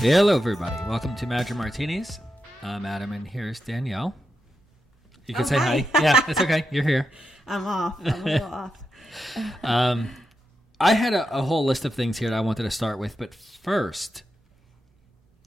Hello, everybody. Welcome to Madra Martinis. I'm Adam, and here's Danielle. You can Oh, say hi. hi. Yeah, it's okay. You're here. I'm off. I'm a little off. Um, I had a, a whole list of things here that I wanted to start with, but first,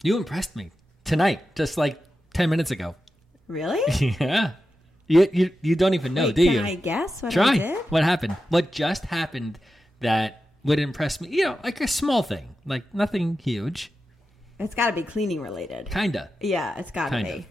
you impressed me tonight, just like ten minutes ago. Really? yeah, you you you don't even know, Wait, do can you? I guess what Try. I did? What happened? What just happened that would impress me? You know, like a small thing, like nothing huge. It's got to be cleaning related. Kinda. Yeah, it's got to be.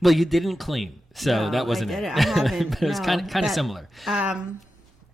Well, you didn't clean, so No, that wasn't it. I haven't. but it was no, kind of kind of similar. Um,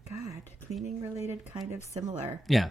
God, cleaning related, kind of similar. Yeah.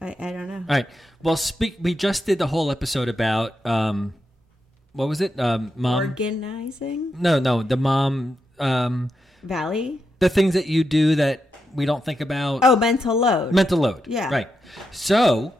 I, I don't know. All right. Well, speak. We just did the whole episode about um, what was it? Um, mom. Organizing No, no, the mom. Um, Valley. the things that you do that we don't think about. Oh, mental load. mental load. Yeah. Right. So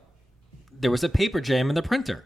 there was a paper jam in the printer,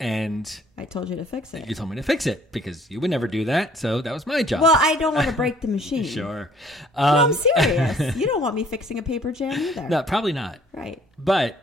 and I told you to fix it. you told me to fix it because you would never do that. So that was my job. Well, I don't want to break the machine. sure. No, Um, I'm serious. you don't want me fixing a paper jam either. no, probably not. Right. But,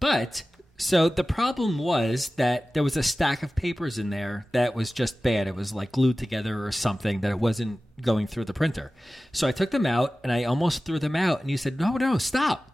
but, so the problem was that there was a stack of papers in there that was just bad. It was like glued together or something that it wasn't going through the printer. So I took them out and I almost threw them out. And you said, no, no, stop.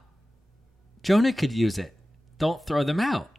Jonah could use it. Don't throw them out.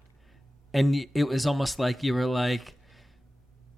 And it was almost like you were like,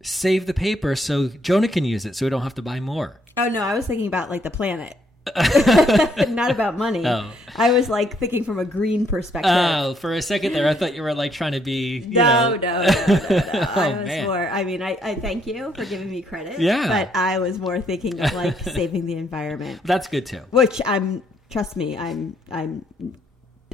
save the paper so Jonah can use it so we don't have to buy more. Oh no, I was thinking about like the planet. Not about money. Oh. I was like thinking from a green perspective. Oh, for a second there, I thought you were like trying to be, you no, know, no, no, no, no. I Oh, was man. more. I mean, I, I thank you for giving me credit. Yeah. but I was more thinking of like saving the environment, that's good too. which I'm. Trust me, I'm. I'm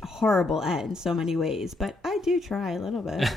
horrible at in so many ways, but I do try a little bit.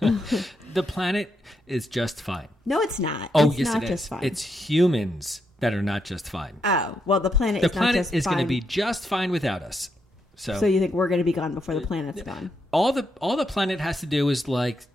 The planet is just fine. No, it's not. Oh, it's yes, not it just is. fine. It's humans that are not just fine. oh well, the planet. the is not planet just is going to be just fine without us. So, So you think we're going to be gone before the planet's gone? all the all the planet has to do is like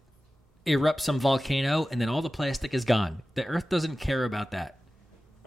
erupt some volcano, and then all the plastic is gone. The Earth doesn't care about that.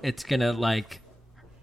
It's gonna like.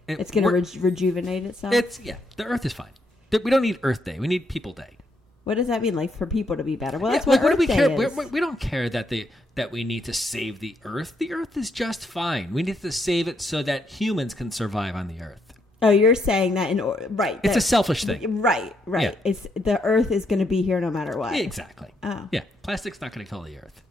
it- It's going to we're- re- rejuvenate itself. It's yeah. The Earth is fine. We don't need Earth Day. We need People Day. what does that mean? Like for people to be better? Well, Yeah, that's what, like, what do we Day care? is. We, we- don't care that the that we need to save the Earth. The Earth is just fine. We need to save it so that humans can survive on the Earth. Oh, you're saying that in or, right? It's that- a selfish thing. Right, right. Yeah. It's the Earth is going to be here no matter what. Exactly. Oh. Yeah, plastic's not going to kill the Earth.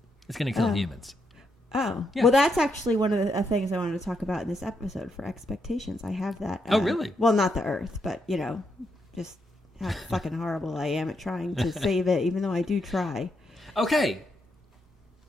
It's going to kill Oh. humans. Oh, Yeah. well, that's actually one of the uh, things I wanted to talk about in this episode for expectations. I have that. Oh, uh, really? Well, not the Earth, but you know, just how fucking horrible I am at trying to save it, even though I do try. Okay.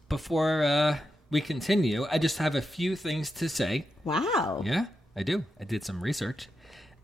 Before uh, we continue, I just have a few things to say. Wow. Yeah, I do. I did some research.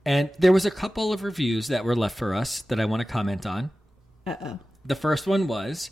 And there was a couple of reviews that were left for us that I want to comment on. Uh oh. The first one was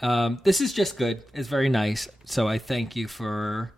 um, this is just good. It's very nice. So I thank you for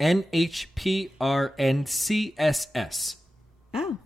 NHPRNCSS, Oh.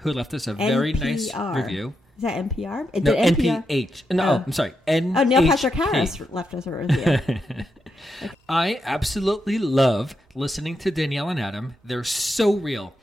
Who left us a very nice NPR. review. Is that NPR? It No, did NPR NPH. No, Oh. I'm sorry. N- Oh, Neil Patrick Harris left us a review. I absolutely love listening to Danielle and Adam. They're so real.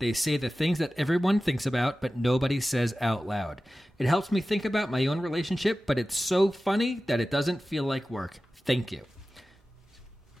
They say the things that everyone thinks about, but nobody says out loud. It helps me think about my own relationship, but it's so funny that it doesn't feel like work. Thank you.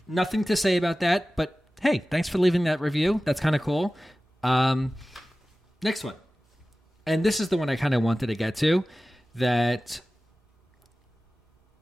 Nothing to say about that, but hey, thanks for leaving that review. That's kind of cool. Um, next one. and this is the one I kind of wanted to get to that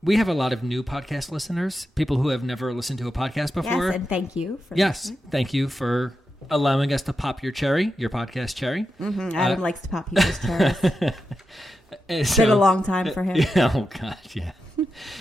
we have a lot of new podcast listeners, people who have never listened to a podcast before. Yes, and thank you for Yes, listening. thank you for allowing us to pop your cherry, your podcast cherry. Mhm, Adam likes to pop people's cherries. Uh, It's so- been a long time for him. Yeah, oh god, yeah.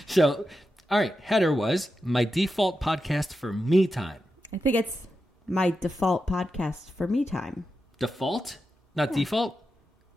so, all right, header was my default podcast for me time. I think it's my default podcast for me time. Default, not default.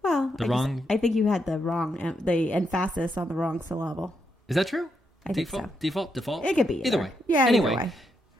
Well, The I, wrong- I think you had the wrong, the emphasis on the wrong syllable. Is that true? I think default, so. default, default. It could be either either. way. Yeah, either Anyway, way.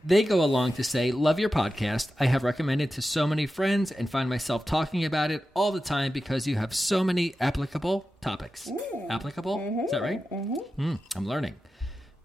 they go along to say, "Love your podcast. I have recommended to so many friends and find myself talking about it all the time because you have so many applicable topics. Applicable? Is that right? Mm, I'm learning.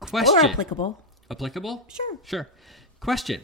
Question. Or applicable. applicable? Sure. Sure. Question.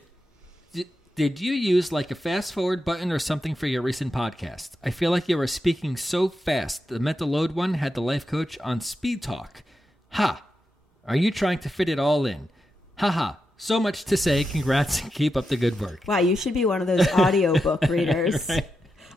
Did you use like a fast forward button or something for your recent podcast? I feel like you were speaking so fast. The mental load one had the life coach on speed talk. Ha! Are you trying to fit it all in? Ha ha. So much to say. Congrats and keep up the good work. Wow, you should be one of those audiobook readers.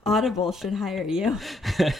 Audible should hire you.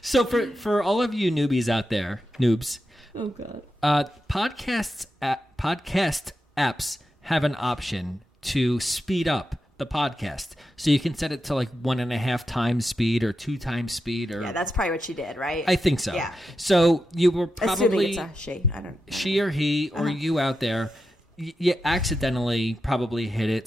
So for for all of you newbies out there, noobs, Oh god. Uh, podcasts, a podcast apps have an option to speed up the podcast, so you can set it to like one and a half times speed or two times speed, or Yeah, that's probably what she did, right? I think so. Yeah. So you were probably she. I don't. I don't she or he or Uh-huh. you out there, you accidentally probably hit it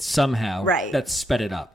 somehow. Right. That sped it up.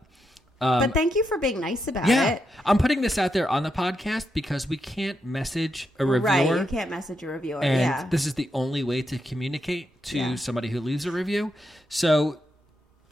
but thank you for being nice about Um, Yeah, it. I'm putting this out there on the podcast because we can't message a reviewer. Right, you can't message a reviewer. and yeah. this is the only way to communicate to Yeah. somebody who leaves a review. So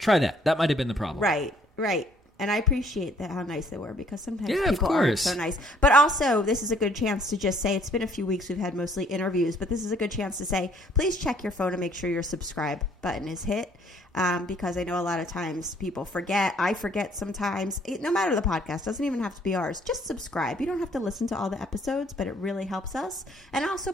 try that. That might have been the problem. Right, right. And I appreciate that how nice they were because sometimes Yeah, people aren't so nice. But also, this is a good chance to just say it's been a few weeks we've had mostly interviews, but this is a good chance to say please check your phone and make sure your subscribe button is hit. Um, because I know a lot of times people forget. I forget sometimes. It, no matter the podcast, doesn't even have to be ours. Just subscribe. You don't have to listen to all the episodes, but it really helps us. And also,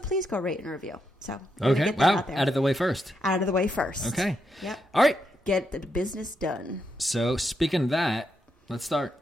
please go rate and review. So Okay. get Wow. out. Out of the way first. out of the way first. Okay. Yep. All right. Get the business done. So speaking of that, let's start.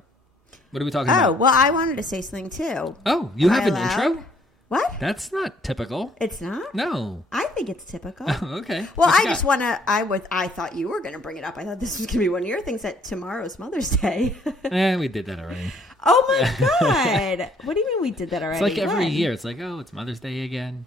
What are we talking Oh, about? Oh, well, I wanted to say something too. Oh, you Am have I an allowed? intro? What? That's not typical. It's not? No. I think it's typical. okay. Well, What I just want to. I was. I thought you were going to bring it up. I thought this was going to be one of your things at tomorrow's Mother's Day. Eh, we did that already. oh my god! what do you mean we did that already? It's like every When? year. It's like, oh, it's Mother's Day again.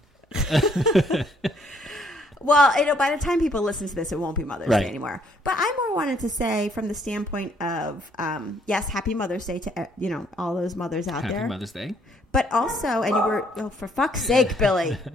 Well, you know, by the time people listen to this, it won't be Mother's Right. Day anymore. But I more wanted to say, from the standpoint of, um, yes, Happy Mother's Day to uh, you know all those mothers out there. Happy there. Mother's Day. But also, and you were oh, for fuck's sake, Billy.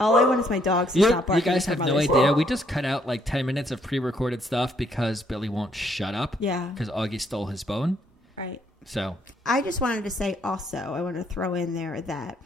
All I want is my dogs to You, stop barking. you guys have no idea. We just cut out like 10 minutes of pre recorded stuff because Billy won't shut up. Yeah. Because Augie stole his bone. Right. So, I just wanted to say also, I want to throw in there that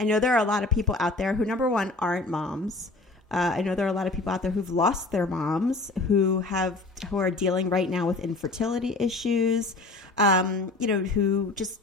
I know there are a lot of people out there who, number one, aren't moms. Uh, I know there are a lot of people out there who've lost their moms, who have who are dealing right now with infertility issues. Um, you know, who just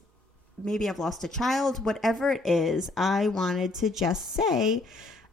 maybe have lost a child. Whatever it is, I wanted to just say,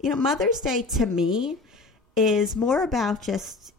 you know, Mother's Day to me is more about just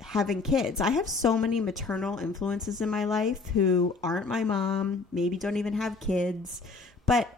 having kids. I have so many maternal influences in my life who aren't my mom, maybe don't even have kids, but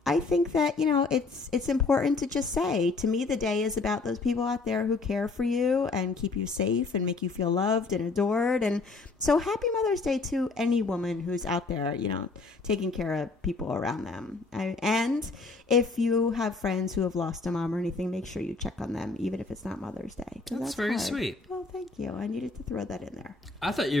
I think that, you know, it's it's important to just say, to me the day is about those people out there who care for you and keep you safe and make you feel loved and adored and so happy Mother's Day to any woman who's out there, you know, taking care of people around them. I, and if you have friends who have lost a mom or anything, make sure you check on them even if it's not Mother's Day. 'cause That's very hard. sweet. Well, thank you. I needed to throw that in there. I thought you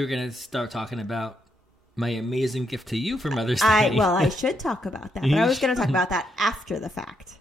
were going to start talking about my amazing gift to you for Mother's Day. I well, I should talk about that, but I was going to talk about that after the fact.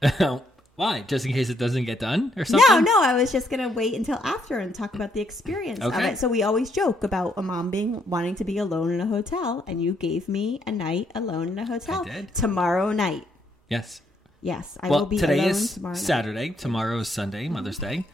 Why? Just in case it doesn't get done or something? No, no, I was just going to wait until after and talk about the experience of it. So we always joke about a mom being wanting to be alone in a hotel, and you gave me a night alone in a hotel did. tomorrow night. Yes. Yes, I well, will be today alone is tomorrow night. Mm-hmm. Saturday. Tomorrow is Sunday, Mother's Day.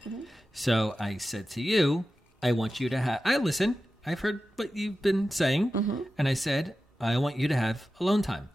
So I said to you, I want you to have. I listen. I've heard what you've been saying, Mm-hmm. and I said I want you to have alone time.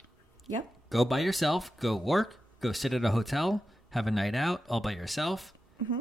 Yep. Go by yourself. Go work. Go sit at a hotel. Have a night out all by yourself. Mm-hmm.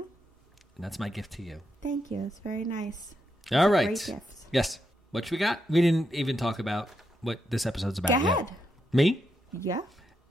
And that's my gift to you. Thank you. It's very nice. All right. Great gift. Yes. What we got? We didn't even talk about what this episode's about. Go yet. ahead. Me? Yeah.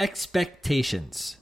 Expectations.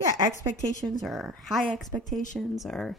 Yeah, expectations or high expectations or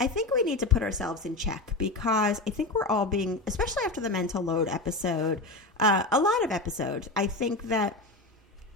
I think we need to put ourselves in check because I think we're all being, especially after the mental load episode, uh, a lot of episodes. I think that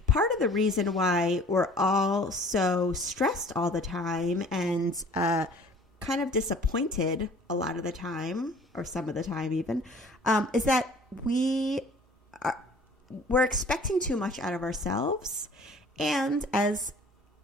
part of the reason why we're all so stressed all the time and uh, kind of disappointed a lot of the time, or some of the time even, um, is that we are we're expecting too much out of ourselves, and as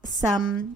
some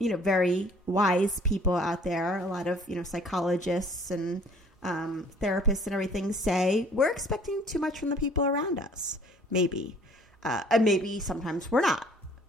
you know very wise people out there. A lot of you know psychologists and um, therapists and everything say we're expecting too much from the people around us. Maybe. Uh, and maybe sometimes we're not.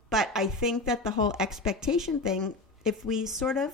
But i think that the whole expectation thing if we sort of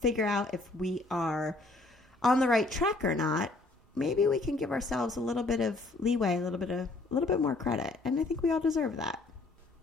figure out if we are on the right track or not maybe we can give ourselves a little bit of leeway a little bit of a little bit more credit. And i think we all deserve that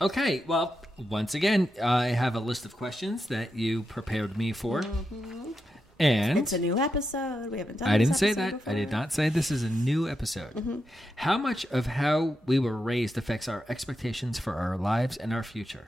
Okay, well, once again, I have a list of questions that you prepared me for. And it's a new episode we haven't done I didn't say that. I did not say this is a new episode. Mm-hmm. How much of how we were raised affects our expectations for our lives and our future?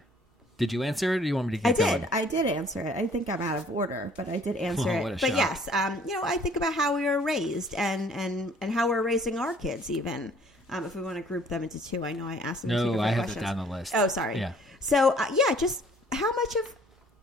Did you answer it or do you want me to I did. going? I did answer it. I think I'm out of order, but I did answer Oh, it. But yes, um, you know, I think about how we were raised and and and how we're raising our kids. Even um, if we want to group them into two, I know I asked them. No, different I have questions. it down the list. Oh, sorry. Yeah. So uh, yeah, just how much of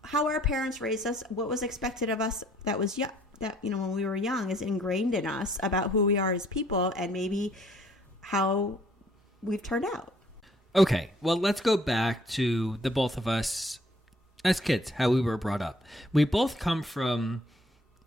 how our parents raised us, what was expected of us that was young, that you know when we were young is ingrained in us about who we are as people, and maybe how we've turned out. Okay, well, let's go back to the both of us as kids, how we were brought up. We both come from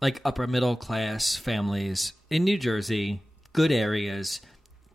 like upper middle class families in New Jersey, good areas,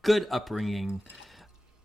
good upbringing,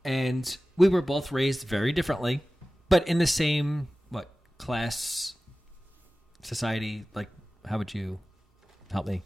and we were both raised very differently, but in the same what class society. Like, how would you help me?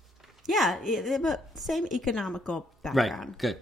Yeah, but same economical background. Right. Good.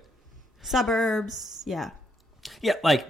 Suburbs, yeah. Yeah, like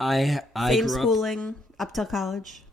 I I Same grew up. schooling up till college.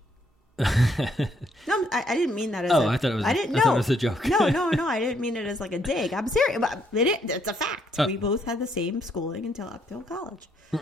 No, I, I didn't mean that as. Oh, a- I thought it was I didn't I know. thought it was a joke. no, no, no. I didn't mean it as like a dig. I'm serious. But it, it's a fact. Oh. we both had the same schooling until up till college.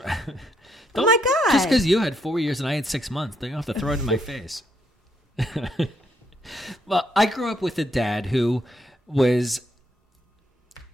Oh my god! Just because you had four years and I had six months, they don't have to throw it in my face. well, I grew up with a dad who was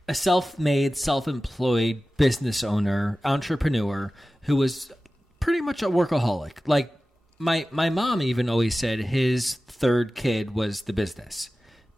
a self-made, self-employed business owner, entrepreneur who was pretty much a workaholic. Like my my mom even always said his third kid was the business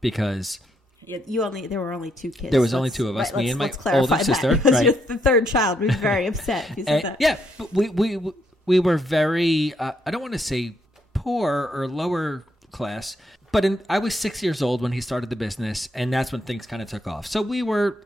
because You- you only there were only two kids. There was only Let's- two of us, right, me and my older that, sister, because right. the third child. We was very upset. if you said And- that. yeah, but we we we were very. Uh, I don't want to say poor or lower class, but in, I was six years old when he started the business, and that's when things kind of took off. So we were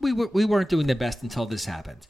we were we weren't doing the best until this happened,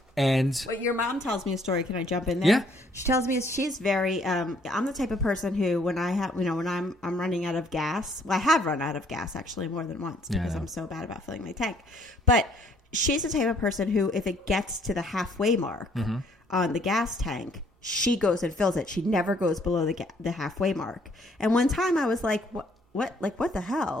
and But your mom tells me a story. Can I jump in there? Yeah. She tells me she's very. Um, I'm the type of person who, when I have, you know, when I'm I'm running out of gas. Well, I have run out of gas actually more than once Yeah, because. I'm so bad about filling my tank. But she's the type of person who, if it gets to the halfway mark Mm-hmm. on the gas tank, she goes and fills it. She never goes below the ga- the halfway mark. And one time I was like, what? What like what the hell?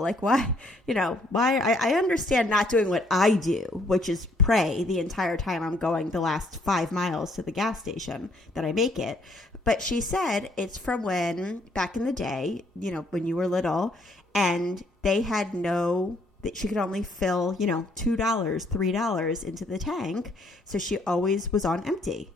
Like why you know why I, I understand not doing what I do which is pray the entire time I'm going the last five miles to the gas station that I make it. But she said it's from when back in the day you know when you were little and they had no that she could only fill you know two dollars three dollars into the tank. So she always was on empty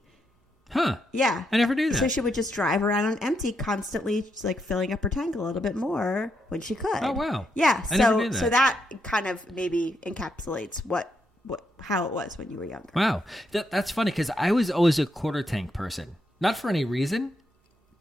huh? yeah I never knew that. so she would just drive around on empty, constantly, just like filling up her tank a little bit more when she could. Oh, wow. Yeah. I So knew so that. that kind of maybe encapsulates what what how it was when you were younger. Wow, that, that's funny because I was always a quarter tank person, not for any reason,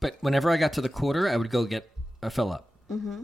but whenever I got to the quarter, I would go get a fill up. Mm-hmm.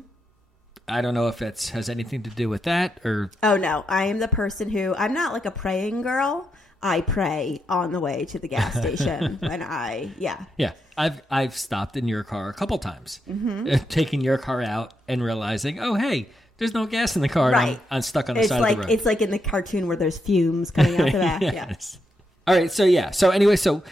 I don't know if it has anything to do with that or Oh no, I am the person who I'm not like a praying girl. I pray on the way to the gas station when I yeah. Yeah, I've I've stopped in your car a couple times, Mm-hmm. uh, taking your car out and realizing, oh hey, there's no gas in the car, Right. I'm, I'm stuck on the It's side like of the road. it's like in the cartoon where there's fumes coming out the back. Yeah. All right. So yeah. So anyway, so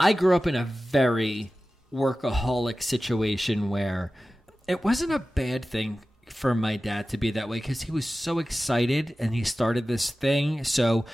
I grew up in a very workaholic situation where it wasn't a bad thing for my dad to be that way because he was so excited and he started this thing. So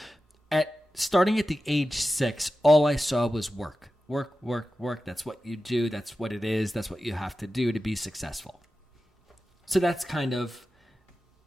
starting at the age six, all I saw was work, work, work, work. That's what you do. That's what it is. That's what you have to do to be successful. So that's kind of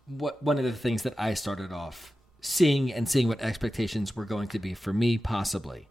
what one of the things that I started off seeing and seeing what expectations were going to be for me, possibly.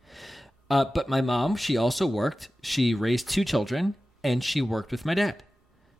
Uh, but my mom, she also worked. She raised two children, and she worked with my dad.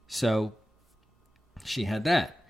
So she had that.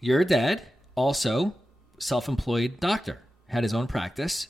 Your dad also self-employed doctor, had his own practice.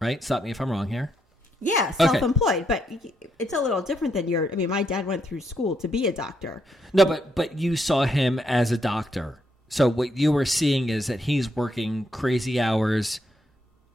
Right? Stop me if I'm wrong here. Yeah, self-employed, but it's a little different than your. I mean, my dad went through school to be a doctor. No, but but you saw him as a doctor. So what you were seeing is that he's working crazy hours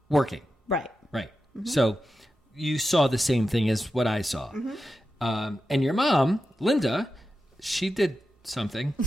working. Right. Right. So you saw the same thing as what I saw. Um, and your mom, Linda, she did something.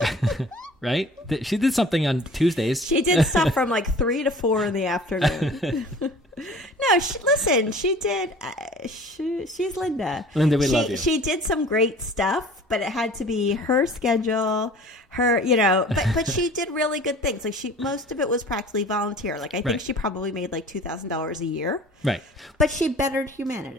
right? She did something on Tuesdays. She did stuff from like three to four in the afternoon. no, she, listen, she did. Uh, she, she's Linda. Linda, we she, love you. She did some great stuff, but it had to be her schedule. Her, you know, but but she did really good things. Like she, most of it was practically volunteer. Like I think Right. she probably made like two thousand dollars a year, right. but she bettered humanity.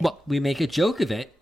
Well, we make a joke of it,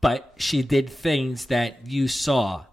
but she did things that you saw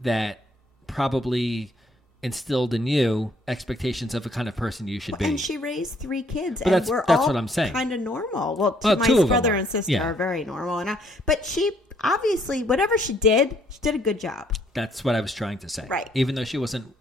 that probably instilled in you expectations of a kind of person you should be. and she raised three kids, But and that's- we're that's all what I'm saying. Kind of normal. Well, Well, my two brother and sister Yeah. are very normal, and I, but she obviously whatever she did, she did a good job. That's what I was trying to say. Right. Even though she wasn't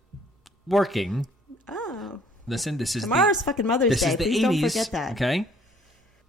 working. Oh, Listen, this is the- tomorrow's fucking Mother's Day. the Please 80s, don't forget that. Okay.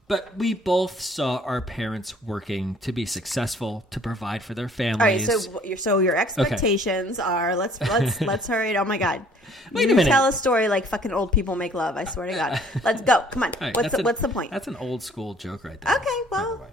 But we both saw our parents working to be successful, to provide for their families. All right, so your so your expectations are let's let's let's hurry. Oh my god, Wait a minute. tell a story like fucking old people make love. I swear to God, let's go. Come on, right, what's the, an- what's the point? That's an old school joke right there. Okay, well.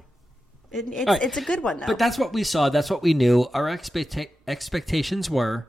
It, it's right. it's a good one though. But that's what we saw. That's what we knew. Our expecta- expectations were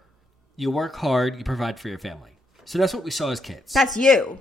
you work hard, you provide for your family. So that's what we saw as kids. that's you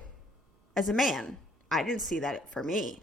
as a man. I didn't see that for me.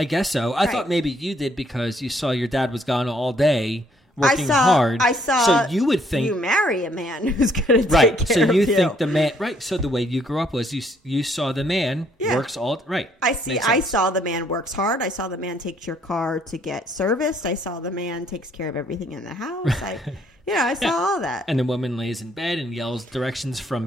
I guess so. I Right. thought maybe you did because you saw your dad was gone all day working I saw. hard. I saw. So you would think you marry a man who's going to right. take So you of you. think the man right. So the way you grew up was you you saw the man Yeah. works all right. I see. Makes I sense. saw the man works hard. I saw the man takes your car to get serviced. I saw the man takes care of everything in the house. I, you know, I saw all that. And the woman lays in bed and yells directions from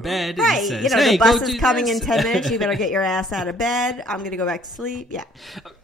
bed. right. And says, you know, hey, the bus is coming this." in ten minutes. You better get your ass out of bed. I'm going to go back to sleep. Yeah.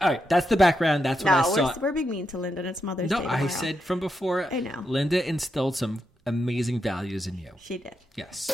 all right. That's the background. That's what I saw. we're, we're being mean to Linda. and It's Mother's No, Day. I said from before. I know. Linda instilled some amazing values in you. she did. Yes.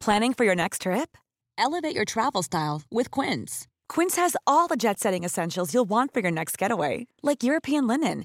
Planning for your next trip? Elevate your travel style with Quince. Quince has all the jet setting essentials you'll want for your next getaway, like European linen,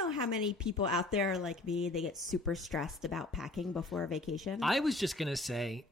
Know how many people out there are like me. They get super stressed about packing before a vacation. I was just gonna say,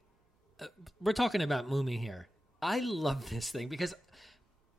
uh, we're talking about Mumi here. I love this thing because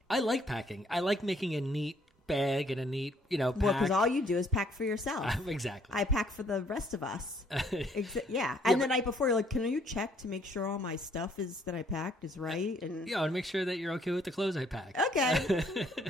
I like packing. I like making a neat bag and a neat, you know, well, pack. because all you do is pack for yourself. exactly. I pack for the rest of us. Exa- yeah. Yeah, And the but- night before, you're like, can you check to make sure all my stuff is that I packed is right? And yeah, and make sure that you're okay with the clothes I pack. okay,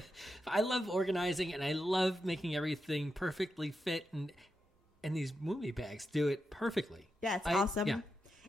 I love organizing and I love making everything perfectly fit and and these Mumi bags do it perfectly. yeah, it's I- awesome. yeah.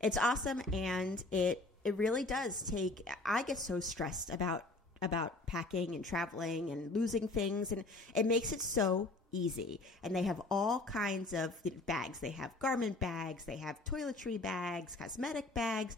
It's awesome, and it it really does take. I get so stressed about about packing and traveling and losing things, and it makes it so easy. And they have all kinds of bags. They have garment bags. They have toiletry bags, cosmetic bags.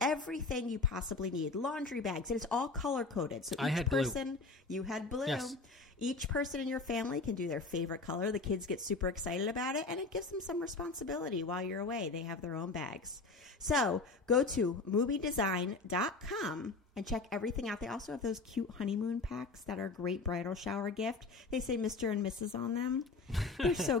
Everything you possibly need, laundry bags, and it's all color coded. So each had blue. person, you had blue. Yes. Each person in your family can do their favorite color. The kids get super excited about it, and it gives them some responsibility while you're away. They have their own bags. So go to mumidesign.com and check everything out. They also have those cute honeymoon packs that are a great bridal shower gift. They say Mr. and Mrs. on them. They're so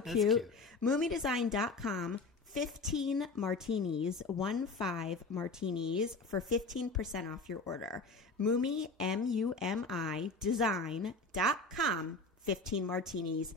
cute. cute. Mumidesign.com. 15 martinis, one five martinis for 15% off your order. Mumi, M U M I, design.com, 15 martinis.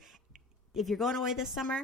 If you're going away this summer,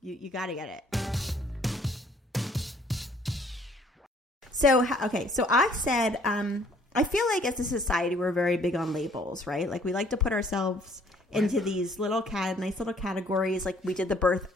you, you got to get it. So, okay, so I said, um, I feel like as a society, we're very big on labels, right? Like we like to put ourselves into these little cat, nice little categories. Like we did the birth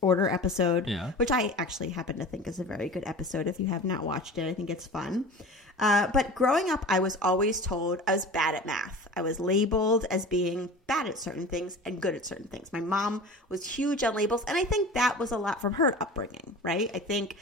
order episode, Yeah. which I actually happen to think is a very good episode. If you have not watched it, I think it's fun. Uh, but growing up, I was always told I was bad at math. I was labeled as being bad at certain things and good at certain things. My mom was huge on labels, and I think that was a lot from her upbringing, right? I think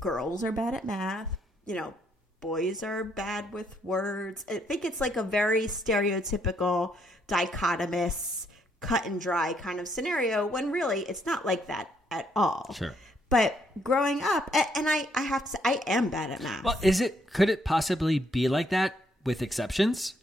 girls are bad at math, you know, boys are bad with words. I think it's like a very stereotypical, dichotomous, cut and dry kind of scenario when really it's not like that at all. Sure. But growing up, and I, I have to say, I am bad at math. Well, is it? Could it possibly be like that with exceptions?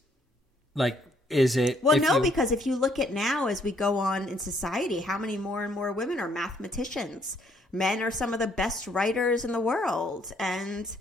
Like, is it? Well, no, you- because if you look at now as we go on in society, how many more and more women are mathematicians? Men are some of the best writers in the world. And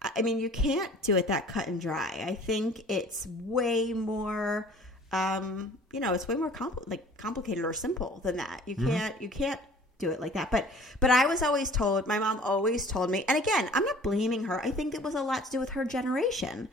I mean, you can't do it that cut and dry. I think it's way more, um, you know, it's way more compl- like complicated or simple than that. You can't, you can't do it like that. But, but I was always told, my mom always told me, and again, I'm not blaming her. I think it was a lot to do with her generation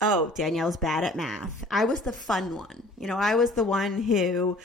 oh, Danielle's bad at math. I was the fun one. You know, I was the one who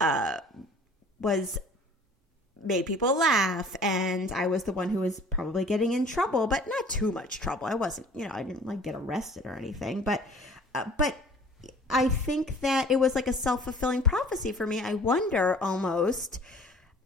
uh, was made people laugh and I was the one who was probably getting in trouble, but not too much trouble. I wasn't, you know, I didn't like get arrested or anything, but uh, but I think that it was like a self-fulfilling prophecy for me. I wonder almost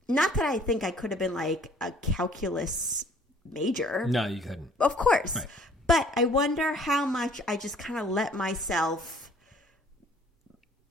not that I think I could have been like a calculus major. no, you couldn't. Of course. Right. But I wonder how much I just kind of let myself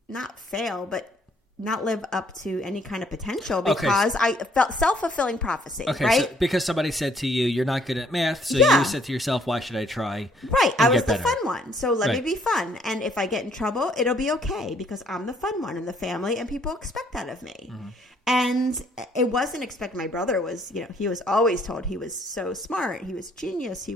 not fail, but not live up to any kind of potential Okay, because I felt self fulfilling prophecy, Okay, right? so because somebody said to you, "You're not good at math," so Yeah. you said to yourself, "Why should I try?" Right. I was the better? fun one. So let me be fun. And if I get in trouble, it'll be okay because I'm the fun one in the family and people expect that of me. Mm-hmm. And it wasn't expected. My brother was, you know, he was always told he was so smart. He was genius. He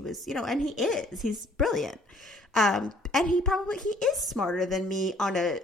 was, you know, and he is. He's brilliant. Um, and he probably, he is smarter than me on a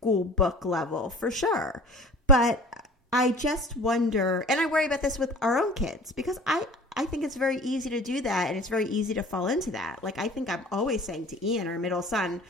school book level for sure. But I just wonder, and I worry about this with our own kids because I, I think it's very easy to do that, and it's very easy to fall into that. Like I think I'm always saying to Ian, our middle son,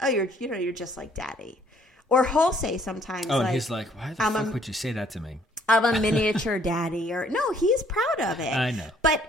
"Oh, you're, you know, you're just like daddy," or he'll say sometimes, Oh, like, and he's like, "Why the I'm fuck a- would you say that to me?" I'm a miniature daddy, or no, he's proud of it. I know. but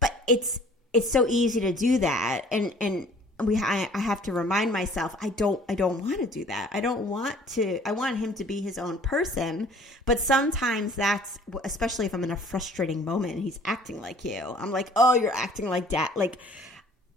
but it's it's so easy to do that, and and we I, I have to remind myself I don't I don't want to do that. I don't want to. I want him to be his own person, but sometimes that's especially if I'm in a frustrating moment and he's acting like you. I'm like, oh, you're acting like dad. Like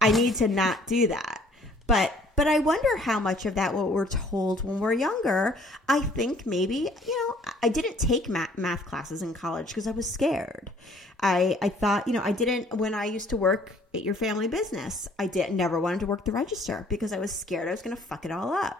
I need to not do that. But but I wonder how much of that what we're told when we're younger. I think maybe you know I didn't take math, math classes in college because I was scared. I I thought you know I didn't when I used to work at your family business. I did never wanted to work the register because I was scared I was going to fuck it all up.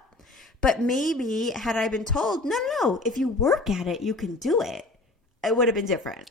But maybe had I been told no no no if you work at it you can do it, it would have been different.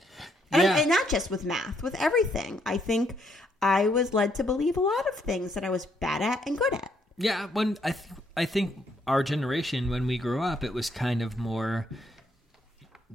And, Yeah. and not just with math, with everything. I think I was led to believe a lot of things that I was bad at and good at. Yeah, when I th- I think our generation when we grew up, it was kind of more.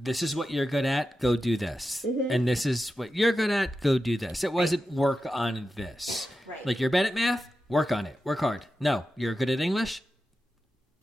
This is what you're good at. Go do this, Mm-hmm. and this is what you're good at. Go do this. It wasn't work on this. Right. Like you're bad at math. Work on it. Work hard. No, you're good at English.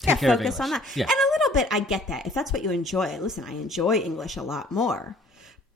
yeah, Take care of focus on that. Yeah. And a little bit, I get that. If that's what you enjoy, listen, I enjoy English a lot more.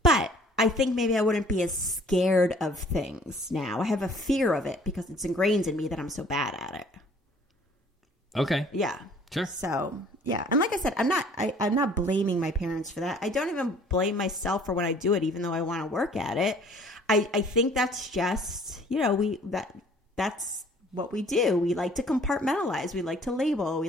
But I think maybe I wouldn't be as scared of things now. I have a fear of it because it's ingrained in me that I'm so bad at it. Okay. Yeah. Sure. So yeah, and like I said, I'm not I, I'm not blaming my parents for that. I don't even blame myself for when I do it, even though I want to work at it. I I think that's just you know we that that's what we do. We like to compartmentalize. We like to label. We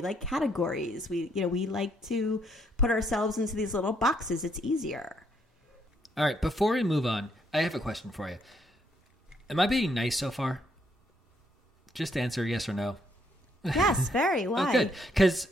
like categories. We you know we like to put ourselves into these little boxes. It's easier. All right. Before we move on, I have a question for you. Am I being nice so far? Just answer yes or no. Yes, very. Oh, Why? Oh, good. Because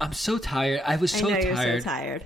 I'm so tired. I was I so you're tired. so tired.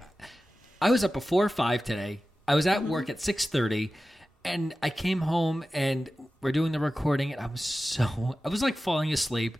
I was up before five today. I was at mm-hmm. work at six thirty, And I came home and we're doing the recording, and I was so I was like falling asleep.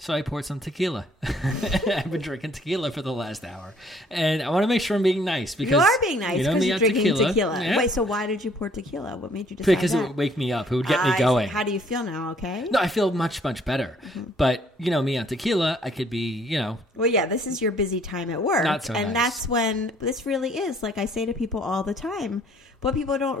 So I poured some tequila. I've been drinking tequila for the last hour, and I want to make sure I'm being nice because you are being nice you know you're drinking tequila. Yeah. Wait, so why did you pour tequila? What made you decide because that? it would wake me up. It would get I me going. How do you feel now? Okay. No, I feel much much better. Mm-hmm. But you know, me on tequila, I could be you know Well, yeah, this is your busy time at work. So and nice. that's when this really is, like I say to people all the time, what people don't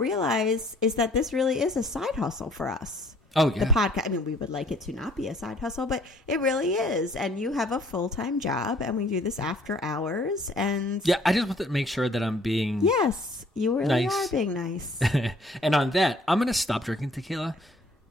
realize is that this really is a side hustle for us. Oh yeah. The podcast, I mean, we would like it to not be a side hustle, but it really is. And you have a full time job, and we do this after hours. And yeah, I just want to make sure that I'm being yes, you really Nice. are being nice. and on that, I'm gonna stop drinking tequila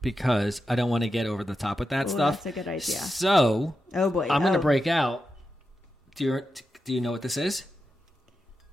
because I don't want to get over the top with that Ooh, stuff. that's a good idea. So Oh, boy. I'm gonna Oh. break out. Do you do you know what this is?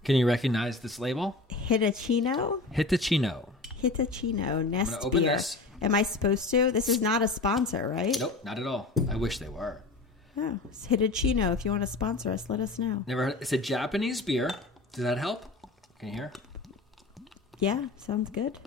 Can you recognize this label? Hitachino? Hitachino. Hitachino Nest open beer. this. Am I supposed to? This is not a sponsor, right? Nope, not at all. I wish they were. Oh, it's Hitachino. If you want to sponsor us, let us know. Never. Heard, it's a Japanese beer. Does that help? Can you hear? Yeah, sounds good.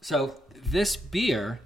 So this beer,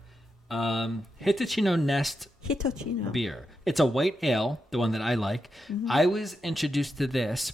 um, Hitachino Nest Hitachino. beer. It's a white ale, the one that I like. Mm-hmm. I was introduced to this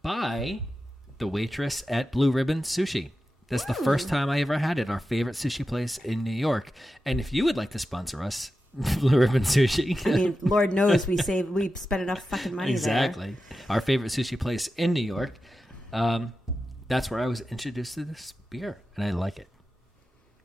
by the waitress at Blue Ribbon Sushi. That's the first Oh. time I ever had it, our favorite sushi place in New York. And if you would like to sponsor us, Blue Ribbon Sushi. I mean, Lord knows we save, we spend enough fucking money exactly. Our favorite sushi place in New York. Um, that's where I was introduced to this beer, and I like it.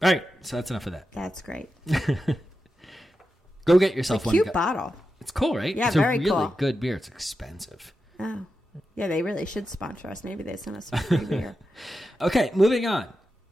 All right, so that's enough of that. That's great. Go get yourself A one. cute bottle. It's cool, right? Yeah, it's very a really cool. good beer. It's expensive. Oh, yeah. They really should sponsor us. Maybe they send us some free beer. Okay, moving on.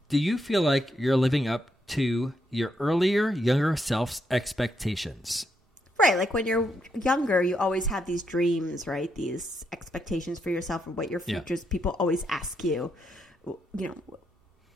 Do you feel like you're living up to your earlier, younger self's expectations? Right, like when you're younger, you always have these dreams, right? These expectations for yourself and what your Yeah. futures. People always ask you, you know,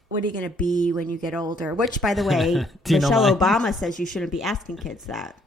what are you going to be when you get older? Which, by the way, Do you know Michelle? Obama says you shouldn't be asking kids that.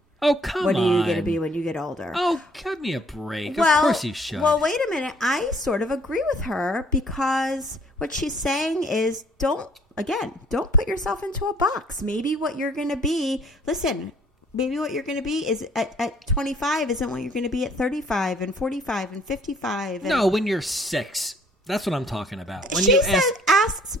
Oh, come what on. What are you going to be when you get older? Oh, give me a break. well, of course you should. Well, wait a minute. I sort of agree with her because what she's saying is don't, again, don't put yourself into a box. Maybe what you're going to be, listen, maybe what you're going to be is at, at 25 isn't what you're going to be at 35 and 45 and 55. And no, when you're six. That's what I'm talking about. When she you said ask, ask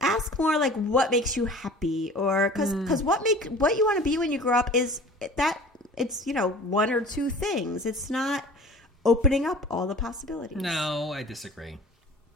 ask more like what makes you happy or because Mm. what make what you want to be when you grow up is that it's you know one or two things it's not opening up all the possibilities no, I disagree.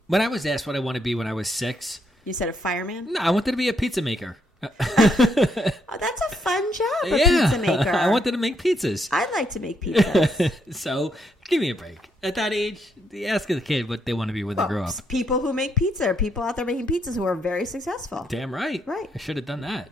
When I was asked what I want to be when I was six, you said a fireman no, I wanted to be a pizza maker. oh that's a fun job a yeah, pizza maker I wanted to make pizzas. i'd like to make pizzas So give me a break. At that age, ask a kid what they want to be when Well, they grow up. people who make pizza are people out there making pizzas who are very successful Damn right. Right. I should have done that.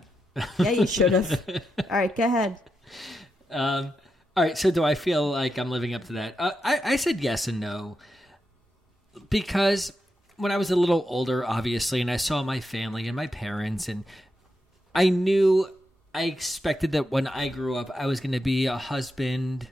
yeah you should have all right go ahead Um, all right. So do I feel like I'm living up to that? Uh, I, I said yes and no because when I was a little older, obviously, and I saw my family and my parents, and I knew I expected that when I grew up, I was going to be a husband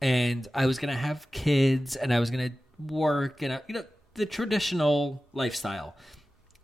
and I was going to have kids and I was going to work and, I, you know, the traditional lifestyle.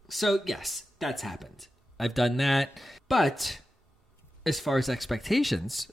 So, yes, that's happened. I've done that. But as far as expectations,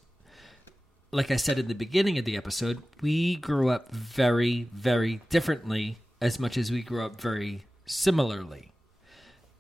like I said in the beginning of the episode, we grew up very, very differently as much as we grew up very similarly.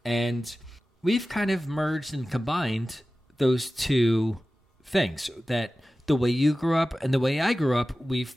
And we've kind of merged and combined those two things that the way you grew up and the way I grew up, we've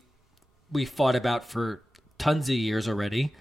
we fought about for tons of years already,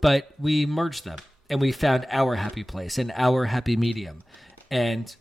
but we merged them and we found our happy place and our happy medium. And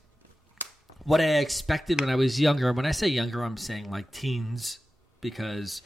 what I expected when I was younger. When I say younger, I'm saying like teens, because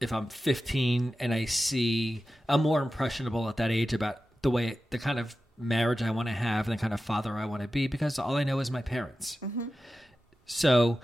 if I'm 15 and I see, I'm more impressionable at that age about the way, the kind of marriage I want to have, and the kind of father I want to be, because all I know is my parents. Mm-hmm. So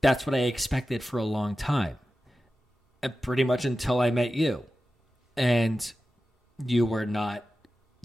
that's what I expected for a long time, and pretty much until I met you, and you were not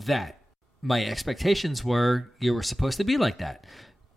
that. My expectations were you were supposed to be like that.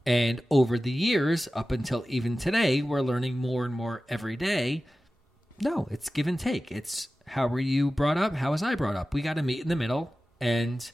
And over the years, up until even today, we're learning more and more every day. No, it's give and take. It's how were you brought up? How was I brought up? We got to meet in the middle and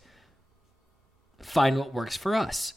find what works for us.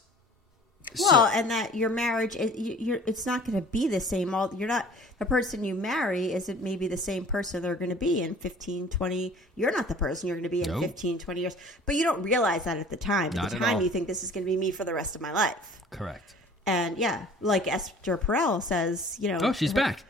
Well, and that your marriage, it, you, you're, it's not going to be the same. All you're not the person you marry isn't maybe the same person they're going to be in 15, 20. You're not the person you're going to be in Nope. 15, 20 years. But you don't realize that at the time. At Not the at time, all. you think this is going to be me for the rest of my life. Correct. And yeah, like Esther Perel says, you know. Oh, she's her- back.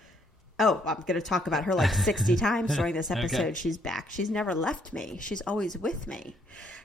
Oh, I'm going to talk about her like 60 times during this episode. Okay. She's back. She's never left me. She's always with me.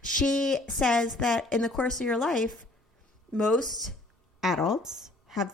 She says that in the course of your life, most adults have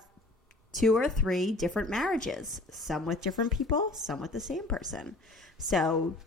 two or three different marriages, some with different people, some with the same person. So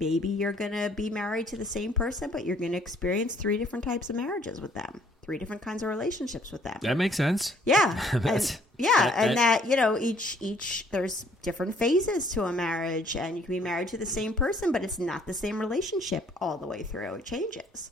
maybe you're going to be married to the same person, but you're going to experience three different types of marriages with them, three different kinds of relationships with them. That makes sense. Yeah, and, yeah, that- and that- that you know each each there's different phases to a marriage, and you can be married to the same person, but it's not the same relationship all the way through. It changes,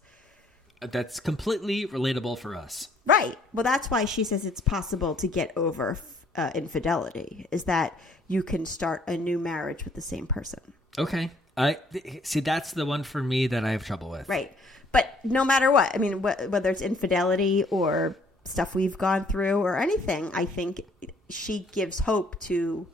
That's completely relatable for us. right? Well, that's why she says it's possible to get over uh, infidelity. Is that you can start a new marriage with the same person, Okay. I see. That's the one for me that I have trouble with. right? But no matter what, I mean, wh- whether it's infidelity or stuff we've gone through or anything, I think she gives hope to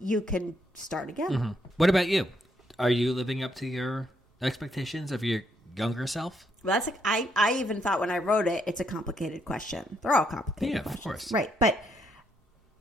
you can start again. What about you? Are you living up to your expectations of your younger self? Well, that's like I. I even thought when I wrote it, it's a complicated question. They're all complicated. Yeah, of questions. course. Right, but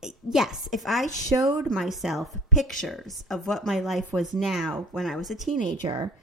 eh, yes, if I showed myself pictures of what my life was now when I was a teenager,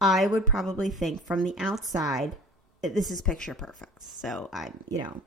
I would probably think from the outside, eh, this is picture perfect. So I'm, you know,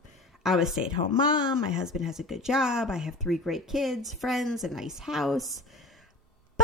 I'm a stay at home mom. My husband has a good job. I have three great kids, friends, a nice house.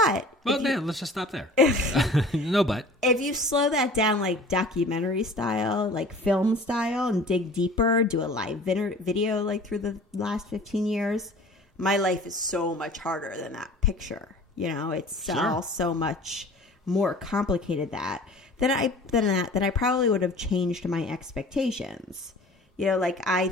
But Well, you- yeah, let's just stop there. no, but if you slow that down like documentary style, like film style, and dig deeper, do a live video like through the last 15 years, my life is so much harder than that picture. You know, it's Sure. all so much more complicated that than I than that that I probably would have changed my expectations. You know, like I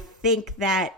think that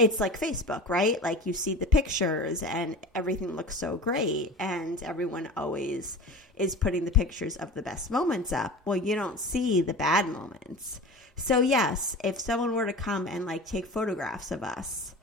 it's like Facebook, right? Like you see the pictures and everything looks so great, and everyone always is putting the pictures of the best moments up. Well, you don't see the bad moments. So, yes, if someone were to come and like take photographs of us,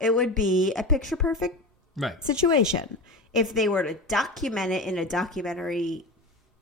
it would be a picture perfect right. situation. If they were to document it in a documentary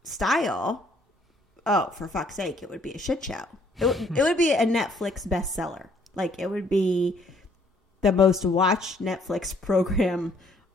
style, oh, for fuck's sake, it would be a shit show. It, would- it would be a Netflix bestseller. Like, it would be the most watched Netflix program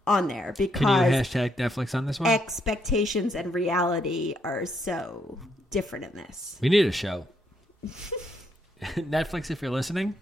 on there because hashtag Netflix on this one? expectations and reality are so different in this. we need a show. Netflix, if you're listening,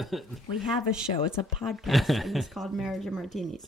We have a show. It's a podcast, and it's called Marriage and Martinis.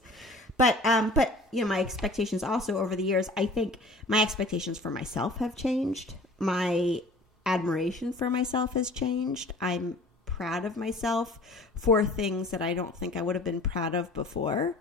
But um, but you know, my expectations also over the years. I think my expectations for myself have changed. My admiration for myself has changed. I'm proud of myself for things that I don't think I would have been proud of before.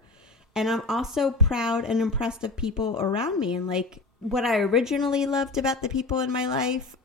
And I'm also proud and impressed of people around me and like what I originally loved about the people in my life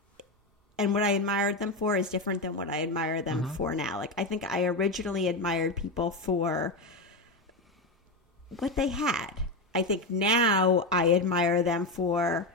and what I admired them for is different than what I admire them mm-hmm. for now. Like I think I originally admired people for what they had. I think now I admire them for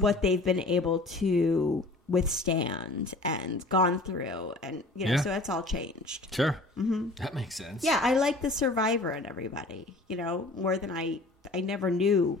what they've been able to withstand and gone through and you know Yeah. so that's all changed. sure. Mm-hmm. That makes sense. Yeah, I like the survivor in everybody, you know, more than I I never knew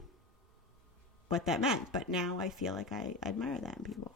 what that meant, but now I feel like I admire that in people.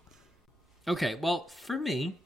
Okay, well, for me,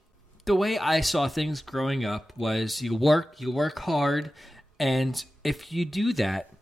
the way I saw things growing up was you work, you work hard, and if you do that,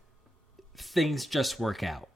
things just work out.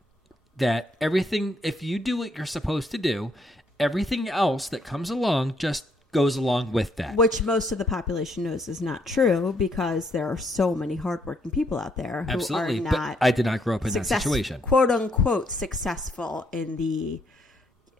That everything, if you do what you're supposed to do, everything else that comes along just goes along with that. Which most of the population knows is not true because there are so many hardworking people out there who Absolutely, are but not I did not grow up in success- that situation. quote unquote successful in the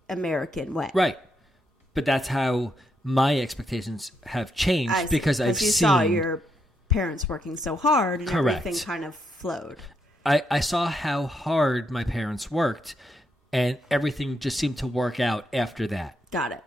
American way. Right. But that's how my expectations have changed As- because I've you seen saw your parents working so hard and Correct. everything kind of flowed. I, I saw how hard my parents worked and everything just seemed to work out after that. Got it.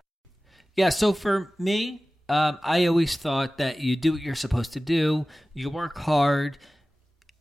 Yeah, so for me, um, I always thought that you do what you're supposed to do, you work hard,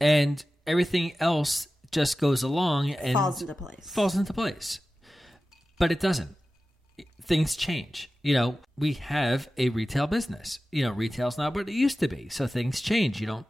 and everything else just goes along and Falls into place. falls into place. But it doesn't. things change. You know, we have a retail business. You know, retail's not what it used to be. So things change. You don't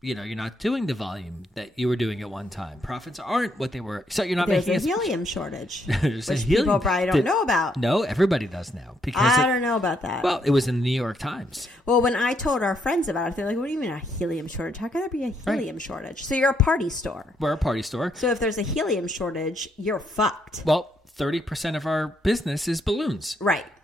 you know, you're not doing the volume that you were doing at one time. Profits aren't what they were. So you're not making. There's a making as helium shortage, There's a which helium- people probably don't know about. No, everybody does now because I it- don't know about that. well, it was in the New York Times. Well, when I told our friends about it, they're like, "What do you mean a helium shortage? How can there be a helium shortage?" So you're a party store. We're a party store. So if there's a helium shortage, you're fucked. Well, 30% of our business is balloons. Right.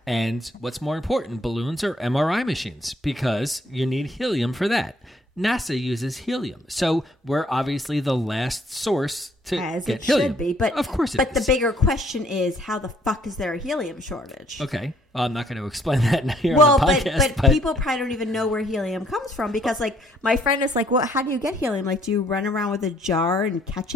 And what's more important, balloons or MRI machines because you need helium for that. NASA uses helium. So we're obviously the last source to As it helium. should be, but of course it But the bigger question is, how the fuck is there a helium shortage? Okay. Well, I'm not going to explain that here Well, on the but, podcast. but people probably don't even know where helium comes from because, like, my friend is like, "Well, how do you get helium? Like, do you run around with a jar and catch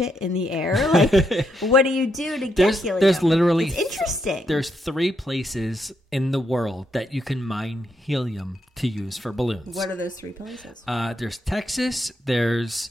it in the air? Like, what do you do to get there's, helium?" there's literally it's interesting. There's three places in the world that you can mine helium to use for balloons. what are those three places? Uh, there's Texas. There's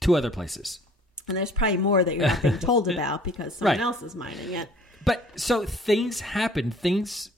two other places. And there's probably more that you're not being told about because someone Right. else is mining it. But so things happen, things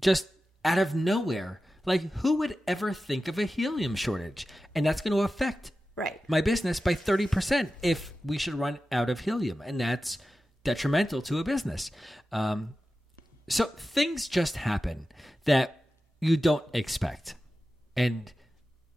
just out of nowhere. Like, who would ever think of a helium shortage? And that's going to affect Right. my business by 30% if we should run out of helium. And that's detrimental to a business. Um, so things just happen that you don't expect. And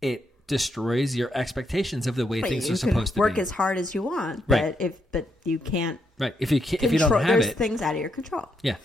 it destroys your expectations of the way Right, things are supposed to work be. as hard as you want, Right. but if but you can't right. If you, ca- control, if you don't have there's it. things out of your control. yeah.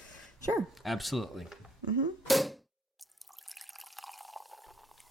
Sure. Absolutely. Mm-hmm.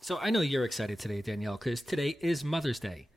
So I know you're excited today, Danielle, because today is Mother's Day.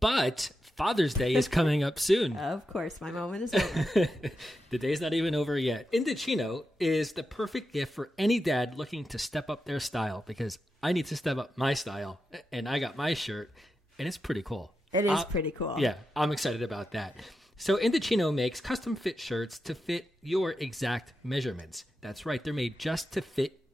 But Father's Day is coming up soon. Of course, my moment is over. the day's not even over yet. Indochino is the perfect gift for any dad looking to step up their style because I need to step up my style. And I got my shirt, and it's pretty cool. It is Uh, pretty cool. Yeah, I'm excited about that. So Indochino makes custom fit shirts to fit your exact measurements. That's right, they're made just to fit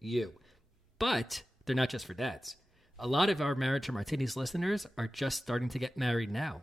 you. But they're not just for dads. A lot of our Marriage to Martinis listeners are just starting to get married now.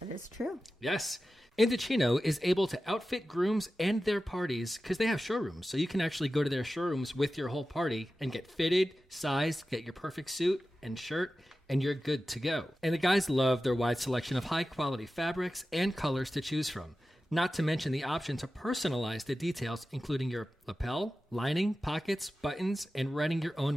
That is true. Yes. Indochino is able to outfit grooms and their parties because they have showrooms. So you can actually go to their showrooms with your whole party and get fitted, sized, get your perfect suit and shirt, and you're good to go. And the guys love their wide selection of high quality fabrics and colors to choose from. Not to mention the option to personalize the details, including your lapel, lining, pockets, buttons, and writing your own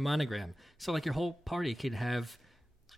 monogram. So, like your whole party could have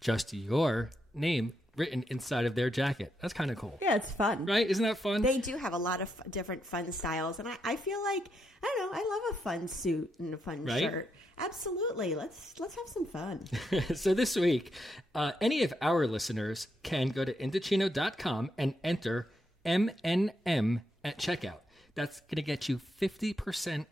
just your name written inside of their jacket. That's kind of cool. Yeah, it's fun. Right? Isn't that fun? They do have a lot of f- different fun styles, and I, I feel like I don't know. I love a fun suit and a fun Right? shirt. Absolutely. Let's let's have some fun. so this week, uh, any of our listeners can go to Indochino.com and enter MNM at checkout. That's going to get you 50%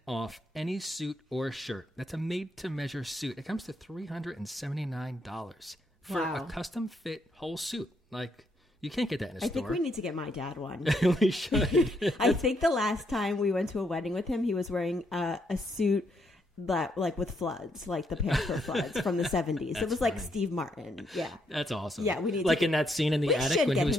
off any suit or shirt. That's a made to measure suit. It comes to $379 for Wow. a custom fit whole suit. Like, you can't get that in a I store. I think we need to get my dad one. we should. I think the last time we went to a wedding with him, he was wearing uh, a suit that like with floods, like the Panther floods from the seventies. It was like Steve Martin. Yeah, That's awesome. Yeah, we need to like get- in that scene in the attic when he was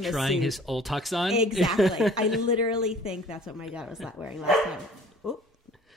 trying his old tux on. exactly. I literally think that's what my dad was wearing last time. Oh,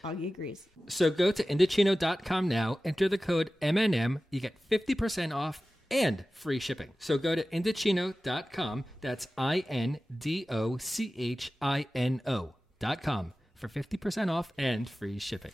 Augie agrees. So go to Indochino.com now, enter the code MNM, you get 50% off and free shipping. So go to Indochino.com, that's I N D O C H I N O.com for 50% off and free shipping.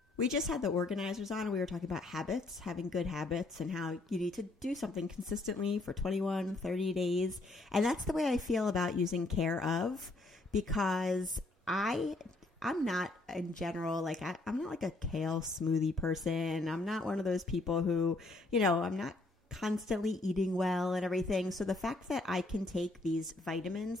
We just had the organizers on and we were talking about habits, having good habits, and how you need to do something consistently for 21, 30 days. And that's the way I feel about using care of because I. I'm not in general like I, I'm not like a kale smoothie person. I'm not one of those people who, you know, I'm not constantly eating well and everything. So the fact that I can take these vitamins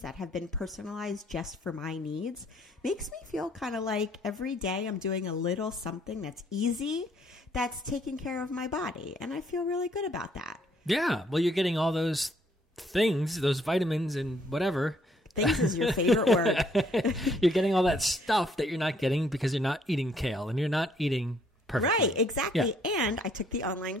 that have been personalized just for my needs makes me feel kind of like every day I'm doing a little something that's easy that's taking care of my body. And I feel really good about that. Yeah, well, you're getting all those things, those vitamins and whatever. Things is your favorite word. You're getting all that stuff that you're not getting because you're not eating kale and you're not eating perfectly. right, exactly. And I took the online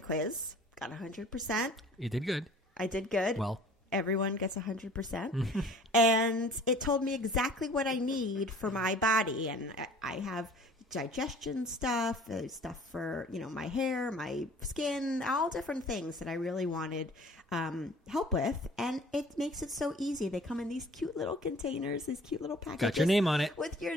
quiz, got 100%. You did good. I did good. Well, everyone gets 100%. and it told me exactly what I need for my body. And I- I have digestion stuff, uh, stuff for, you know, my hair, my skin, all different things that I really wanted um, help with. And it makes it so easy. They come in these cute little containers, these cute little packages. Got your name on it. With your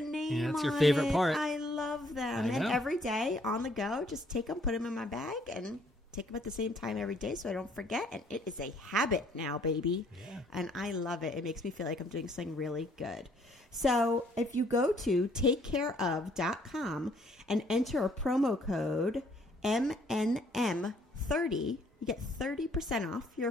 name Yeah, it's your favorite it. part. I love them. I and every day on the go, just take them, put them in my bag, and take them at the same time every day so I don't forget. And it is a habit now, baby. Yeah. And I love it. It makes me feel like I'm doing something really good. So if you go to takecareof.com and enter a promo code MNM30, you get 30% off your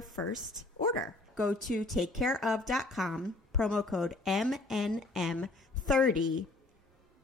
first order. Go to takecareof.com, promo code MNM30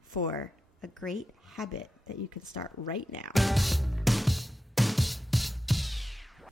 for a great habit that you can start right now.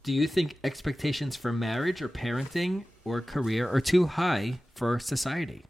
Do you think expectations for marriage or parenting or career are too high for society?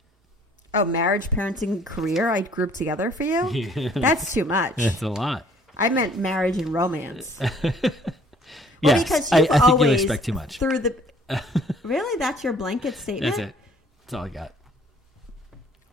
Oh, marriage, parenting, career, I grouped together for you? That's too much. That's a lot. I meant marriage and romance. Well, Yes, because I, I think always you expect too much. Through the really, that's your blanket statement. That's it. That's all I got.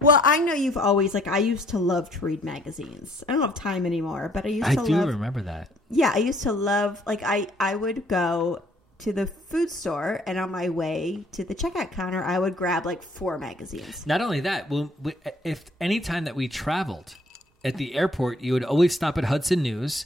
Well, I know you've always like. I used to love to read magazines. I don't have time anymore, but I used I to I do love. remember that. Yeah, I used to love. Like, I I would go to the food store, and on my way to the checkout counter, I would grab like four magazines. Not only that, well, we- if any time that we traveled at the airport, you would always stop at Hudson News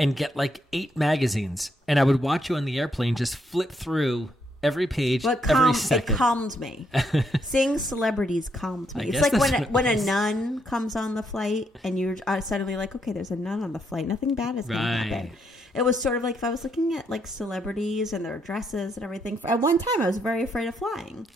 and get like eight magazines, and I would watch you on the airplane just flip through every page, What every calmed, it second. calmed me. Seeing celebrities calmed me. I It's like when a, it when a nun comes on the flight and you're uh, suddenly like, okay, there's a nun on the flight. Nothing bad is going Right. to happen. It was sort of like if I was looking at like celebrities and their dresses and everything. At one time, I was very afraid of flying.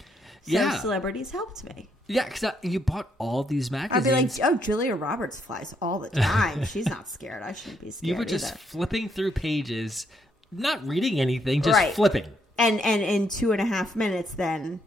So Yeah. celebrities helped me. yeah, because you bought all these magazines. I'd be like, oh, Julia Roberts flies all the time. She's not scared. I shouldn't be scared. you were just either. flipping through pages, not reading anything, just Right. flipping. and and in two and a half minutes then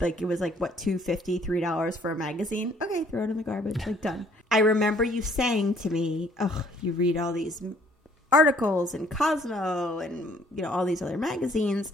like it was like what two fifty three dollars for a magazine okay throw it in the garbage like done i remember you saying to me oh you read all these articles in cosmo and you know all these other magazines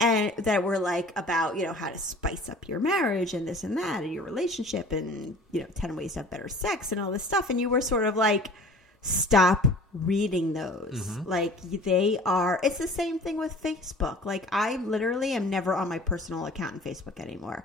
and that were like about you know how to spice up your marriage and this and that and your relationship and you know 10 ways to have better sex and all this stuff. And you were sort of like stop reading those. Mm-hmm. Like they are it's the same thing with facebook. Like i literally am never on my personal account in facebook anymore.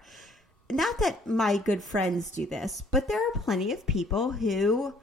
Not that my good friends do this but there are plenty of people who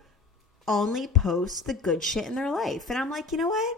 only post the good shit in their life. And I'm like, you know what?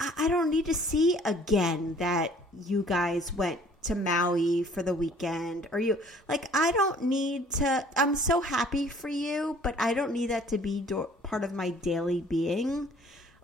I, I don't need to see again that you guys went to Maui for the weekend or you like I don't need to I'm so happy for you, but I don't need that to be do- part of my daily being.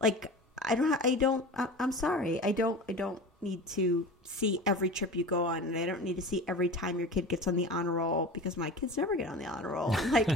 Like I don't I don't I- I'm sorry. I don't I don't need to see every trip you go on and I don't need to see every time your kid gets on the honor roll because my kids never get on the honor roll. Like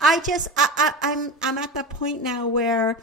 I just I, I I'm I'm at the point now where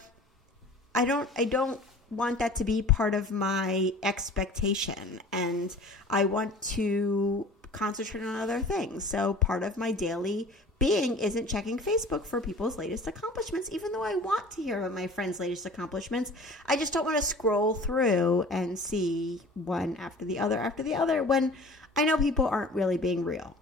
I don't I don't want that to be part of my expectation and I want to concentrate on other things. So part of my daily being isn't checking Facebook for people's latest accomplishments even though I want to hear about my friends' latest accomplishments. I just don't want to scroll through and see one after the other after the other when I know people aren't really being real.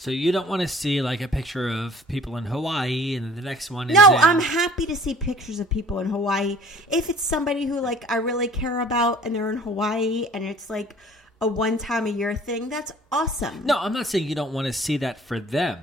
So you don't want to see like a picture of people in Hawaii, and the next one is No, in- I'm happy to see pictures of people in Hawaii. If it's somebody who like I really care about and they're in Hawaii and it's like a one time a year thing, that's awesome. No, I'm not saying you don't want to see that for them,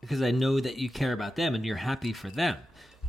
because I know that you care about them and you're happy for them.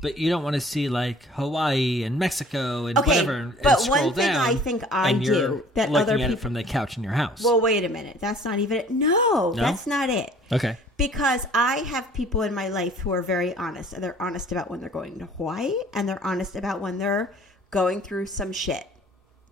But you don't want to see like Hawaii and Mexico and Okay, whatever. And, and but scroll one thing I think I and do that other it from the couch in your house. Well, wait a minute. That's not even it. No, that's not it. okay. Because I have people in my life who are very honest. And they're honest about when they're going to Hawaii and they're honest about when they're going through some shit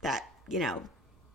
that, you know,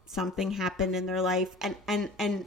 something happened in their life and and and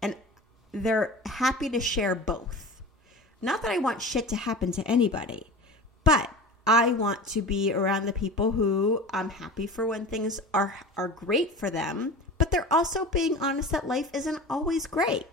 and they're happy to share both. Not that I want shit to happen to anybody, but I want to be around the people who I'm happy for when things are are great for them, but they're also being honest that life isn't always great.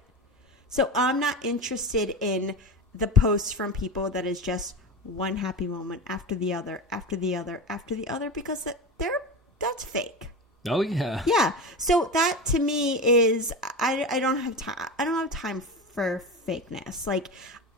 So I'm not interested in the posts from people that is just one happy moment after the other, after the other, after the other, because that they're that's fake. Oh yeah. Yeah. So that to me is I, I don't have time. I don't have time for fakeness. Like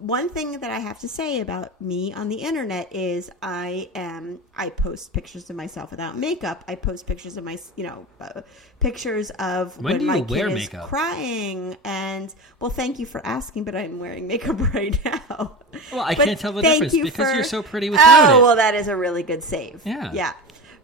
one thing that I have to say about me on the internet is I am I post pictures of myself without makeup. I post pictures of my you know uh, pictures of When do my you wear kid makeup? is crying and well thank you for asking but I'm wearing makeup right now. Well, I But can't tell the difference you because for- you're so pretty without oh, it. Oh well that is a really good save. Yeah. Yeah.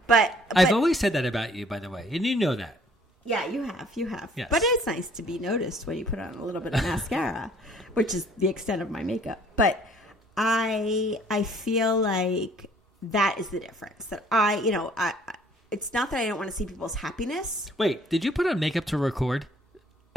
But, I've always said that about you, by the way, and you know that. yeah, you have, you have. Yes. But it's nice to be noticed when you put on a little bit of mascara, which is the extent of my makeup. But I, I feel like that is the difference. That I, you know, I, I- it's not that I don't want to see people's happiness. Wait, did you put on makeup to record?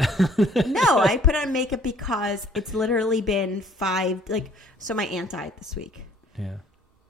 No, I put on makeup because it's literally been five. Like, so my aunt died this week. Yeah.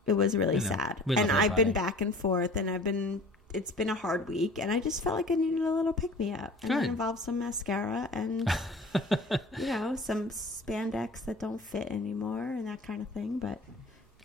It was really sad, and I've been back and forth, and I've been. It's been a hard week, and I just felt like I needed a little pick me up, and it involved some mascara and you know some spandex that don't fit anymore and that kind of thing. But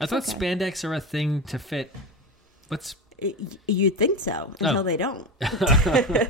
I thought okay. spandex are a thing to fit. What's you'd think so until Oh. they don't. oh?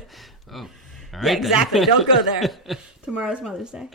All yeah, exactly. don't go there. Tomorrow's Mother's Day.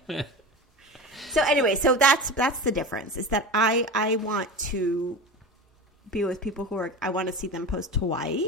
So anyway, so that's that's the difference. Is that I I want to be with people who are I want to see them post Hawaii.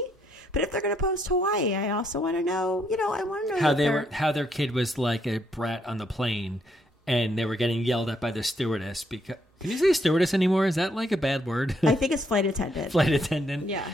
But if they're going to post Hawaii, I also want to know, you know, I want to know How that they were, how their kid was like a brat on the plane, and they were getting yelled at by the stewardess because. Can you say stewardess anymore? Is that like a bad word? I think it's flight attendant. Flight attendant. Yeah.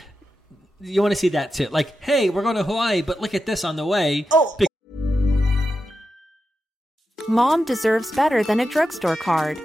You want to see that too? Like, hey, we're going to Hawaii, but look at this on the way. Oh, Mom deserves better than a drugstore card.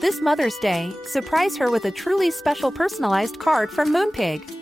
This Mother's Day, surprise her with a truly special personalized card from Moonpig.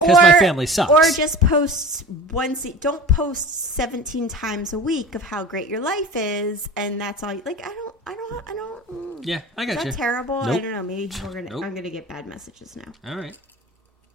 Because my family sucks. Or just post once. Don't post seventeen times a week of how great your life is, and that's all. You, like I don't, I don't, I don't. mm. yeah, I got Is you. that terrible? I don't know. Maybe we're gonna. Nope. I'm gonna get bad messages now. All right.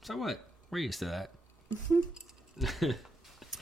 So what? We're used to that.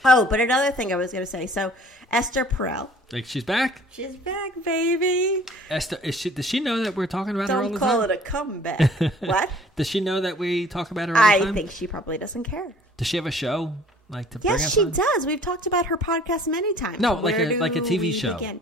Oh, but another thing I was gonna say. So Esther Perel, Like she's back. she's back, baby. Esther, is she? Does she know that we're talking about her all Don't the call it a comeback. what? Does she know that we talk about her all the I time? think she probably doesn't care. Does she have a show like to bring Yes, us she on? does. We've talked about her podcast many times. No, like Where a- like a TV we show. begin?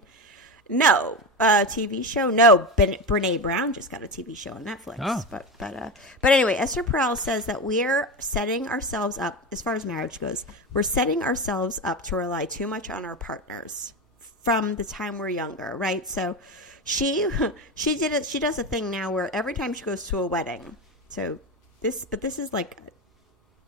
No, uh, TV show. No, ben, Brene Brown just got a TV show on Netflix. Oh. But but uh, but anyway, Esther Perel says that we're setting ourselves up as far as marriage goes. We're setting ourselves up to rely too much on our partners from the time we're younger, right? So she she did it. She does a thing now where every time she goes to a wedding. So this, but this is like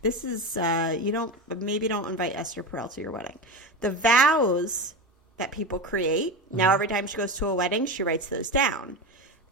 this is uh, you don't maybe don't invite Esther Perel to your wedding. The vows that people create now mm-hmm. every time she goes to a wedding, she writes those down,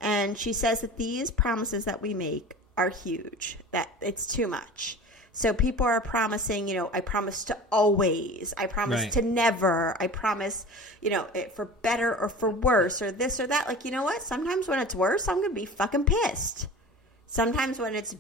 and she says that these promises that we make are huge. That it's too much. So people are promising, you know, I promise to always, I promise Right. to never, I promise, you know, it, for better or for worse or this or that. Like, you know what? Sometimes when it's worse, I'm going to be fucking pissed sometimes when it's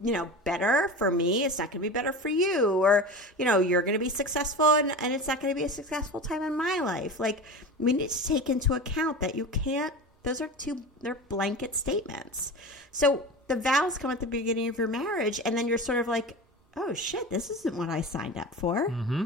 you know better for me it's not going to be better for you or you know you're going to be successful and, and it's not going to be a successful time in my life. Like we need to take into account that you can't those are two they're blanket statements. So the vows come at the beginning of your marriage and then you're sort of like oh shit this isn't what i signed up for. Mm-hmm.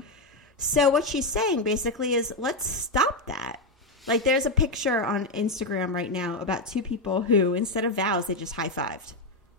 So what she's saying basically is let's stop that. Like there's a picture on Instagram right now about two people who instead of vows they just high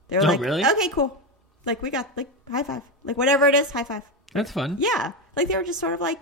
fived. They're Oh, like, really? okay, cool. Like we got like high five. Like whatever it is, high five. That's fun. Yeah. Like they were just sort of like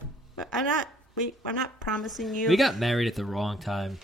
I'm not we I'm not promising you We got married at the wrong time.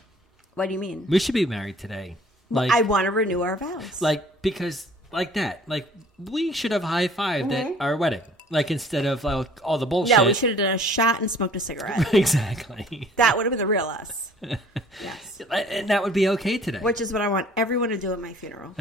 What do you mean? We should be married today. Like, I want to renew our vows. like because like that. Like we should have high fived at mm-hmm. our wedding. Like instead of like all the bullshit. Mm-hmm. we should have done a shot and smoked a cigarette. exactly. that would have been the real us. Yes. And that would be okay today. Which is what I want everyone to do at my funeral.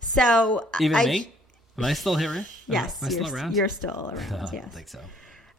so Even I, me? Am I still here? Yes, Am I you're, still around? you're still around. I yes, don't think so.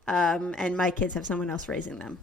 um, and my kids have someone else raising them.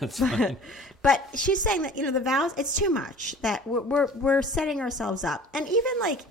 That's fine. But she's saying that you know the vows it's too much that we're, we're we're setting ourselves up, and even like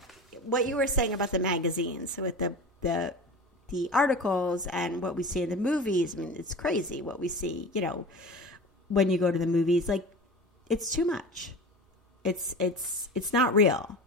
what you were saying about the magazines with the the the articles and what we see in the movies. I mean, it's crazy what we see. You know, when you go to the movies, like it's too much. It's it's it's not real.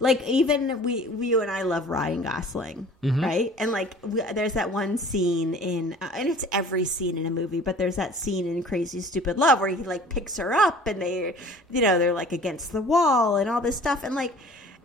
Like even we, we you and I love Ryan Gosling, right? And like we, there's that one scene in, uh, and it's every scene in a movie, but there's that scene in Crazy Stupid Love where he like picks her up, and they, you know, they're like against the wall and all this stuff, and like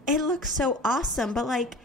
it looks so awesome, but like.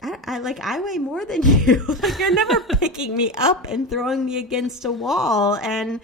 I, I like I weigh more than you. like you're never picking me up and throwing me against a wall, and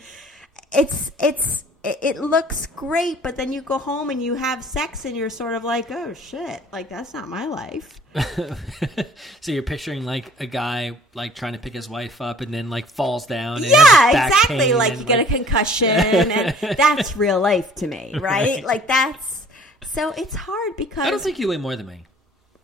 it's it's it, looks great, but then you go home and you have sex, and you're sort of like, oh shit, like that's not my life. so you're picturing like a guy like trying to pick his wife up and then like falls down. And yeah, has his back exactly. Like you get a concussion, and that's real life to me, right? Like that's so it's hard because I don't think you weigh more than me.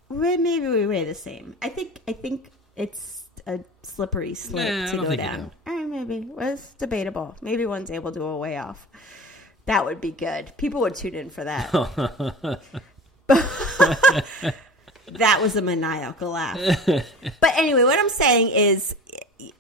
we- maybe we weigh the same. I think I think it's a slippery slope Nah, to go down. Eh, maybe well, it's debatable. Maybe one's able to do a way off. That would be good. People would tune in for that. that was a maniacal laugh. but anyway, what I'm saying is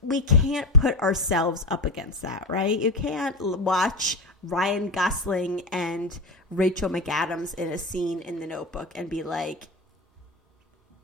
we can't put ourselves up against that, right? You can't watch Ryan Gosling and Rachel McAdams in a scene in the notebook and be like,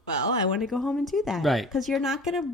well, I want to go home and do that. Right. Because you're not going to,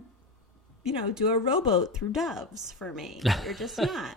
you know, do a rowboat through doves for me. You're just not.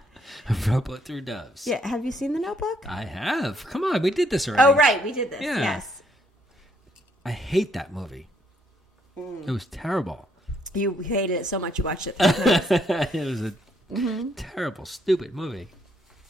a rowboat through doves. Yeah. Have you seen the notebook? I have. Come on, we did this already. Oh, right. We did this. Yeah. Yes. I hate that movie. Mm. It was terrible. You hated it so much you watched it it was a Mm-hmm. terrible, stupid movie.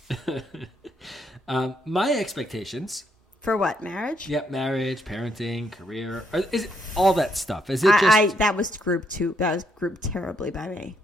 um, my expectations. For what? Marriage? Yep, marriage, parenting, career, is it all that stuff? Is it just? I, I that was grouped too. That was grouped terribly by me.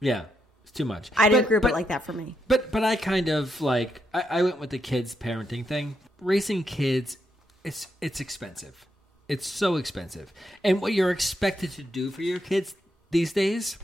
yeah, it's too much. I didn't group but- it like that for me. But but I kind of like I, I went with the kids parenting thing. Raising kids, it's it's expensive. It's so expensive, and what you're expected to do for your kids these days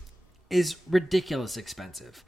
is ridiculous expensive.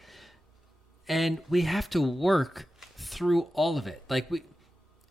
And we have to work through all of it. Like we,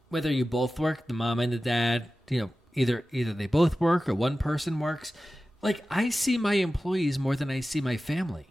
whether you both work, the mom and the dad, you know, either either they both work or one person works. Like I see my employees more than I see my family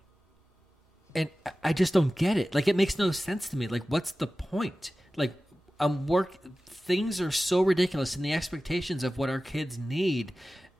and I- just don't get it. Like it makes no sense to me. Like what's the point? Like I'm work things are so ridiculous and the expectations of what our kids need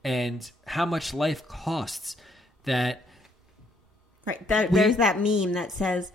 and how much life costs that Right. That, We- there's that meme that says,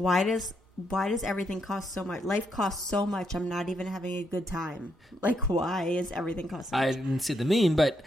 "Why does why does everything cost so much? Life costs so much. I'm not even having a good time. Like, why is everything cost so I didn't see the meme, but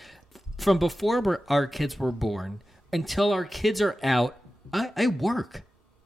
from before our kids were born until our kids are out, I, I work.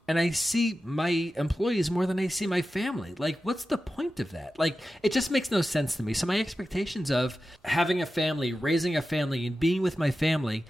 And I see my employees more than I see my family. Like, what's the point of that? Like, it just makes no sense to me. So, my expectations of having a family, raising a family, and being with my family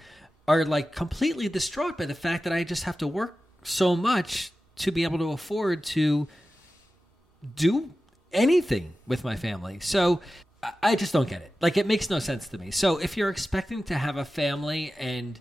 are like completely distraught by the fact that I just have to work so much to be able to afford to do anything with my family. So I- just don't get it. Like it makes no sense to me. So if you're expecting to have a family and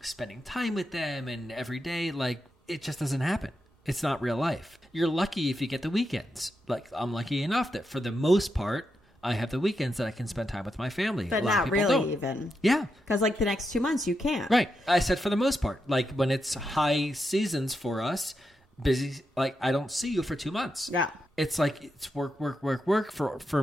spending time with them and every day, like it just doesn't happen. It's not real life. You're lucky if you get the weekends. Like I'm lucky enough that for the most part, I have the weekends that I can spend time with my family. But A lot of not really don't. even. Yeah. Because like the next two months you can't. Right. I said for the most part. Like when it's high seasons for us, busy like I don't see you for 2 months. Yeah. It's like it's work work work work for for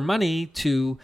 money to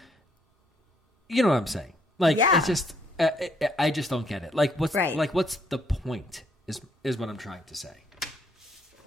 you know what I'm saying? Like Yeah. it's just uh, I, I just don't get it. Like what's Right. like what's the point is is what I'm trying to say.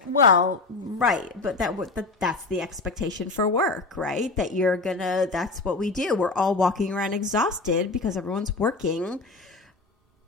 Well, right, but that, that that's the expectation for work, right? That you're gonna. That's what we do. We're all walking around exhausted because everyone's working.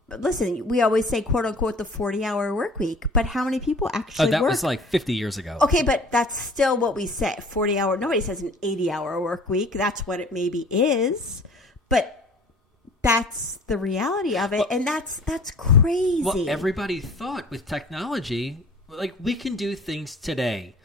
But listen, we always say "quote unquote" the forty-hour work week, but how many people Oh, actually that work? was like 50 years ago. okay, but that's still what we say: forty-hour. Nobody says an eighty-hour work week. That's what it maybe is, but that's the reality of it, and that's that's crazy. Well, everybody thought with technology, like we can do things today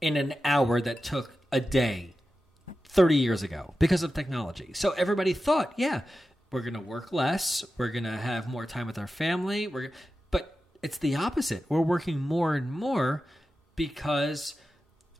in an hour that took a day 30 years ago because of technology. So everybody thought, yeah, we're going to work less, we're going to have more time with our family, we're but it's the opposite. We're working more and more because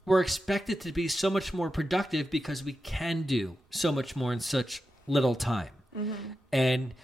we're expected to be so much more productive because we can do so much more in such little time. Mm-hmm. And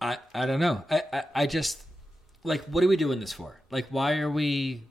I I don't know. I, I I just like what are we doing this for? Like why are we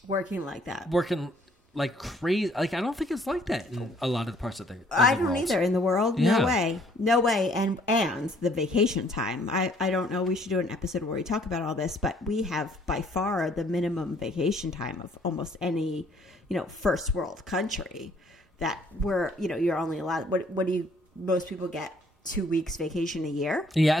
Working like that. working like crazy? Like I don't think it's like that in a lot of the parts of the. of I the don't world. either in the world. Yeah. No way. No way. And and the vacation time. I, I don't know. We should do an episode where we talk about all this, but we have by far the minimum vacation time of almost any, you know, first world country that where, you know, you're only allowed what what do you most people get two weeks vacation a year? Yeah, I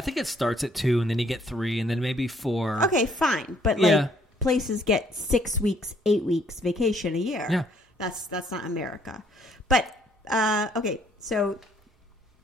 think it starts at two, and then you get three, and then maybe four. Okay, fine. But like Yeah. Places get six weeks, eight weeks vacation a year. Yeah. That's that's not America. But uh okay, so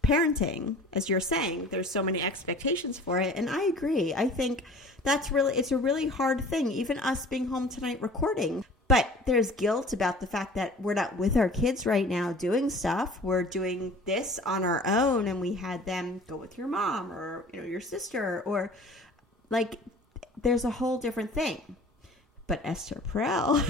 parenting, as you're saying, there's so many expectations for it, and I agree. I think that's really it's a really hard thing, even us being home tonight recording. But there's guilt about the fact that we're not with our kids right now doing stuff. We're doing this on our own and we had them go with your mom or you know your sister or like there's a whole different thing. But Esther Perel,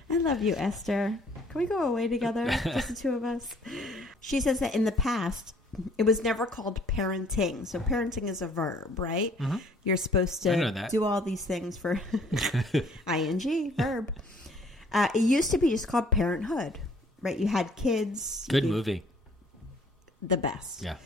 I love you, Esther. Can we go away together, just the two of us? She says that in the past, it was never called parenting. So parenting is a verb, right? You're supposed Mm-hmm. I know to do all these things for ing verb. Uh, it used to be just called parenthood, right? You had kids. Good movie. The best Yeah.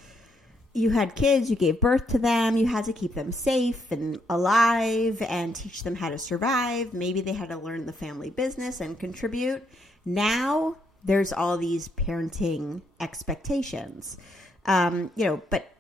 You had kids, you gave birth to them, you had to keep them safe and alive and teach them how to survive. Maybe they had to learn the family business and contribute. Now there's all these parenting expectations. Um, you know, but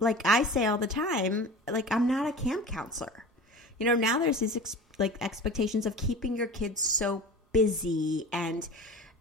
like I say all the time, like I'm not a camp counselor. You know, now there's these ex- like expectations of keeping your kids so busy and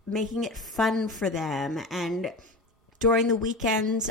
making it fun for them and during the weekends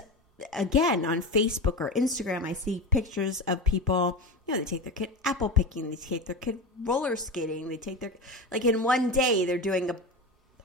again on Facebook or Instagram I see pictures of people you know they take their kid apple picking they take their kid roller skating they take their like in one day they're doing a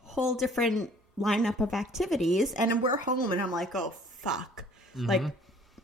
whole different lineup of activities and we're home and I'm like oh fuck mm-hmm. like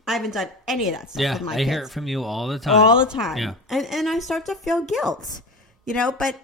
I haven't done any of that stuff Yeah, with my I kids hear it from you all the time. all the time Yeah. and and i start to feel guilt you know but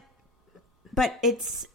but it's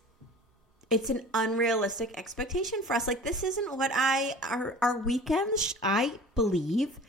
it's an unrealistic expectation for us like this isn't what i our our weekends i believe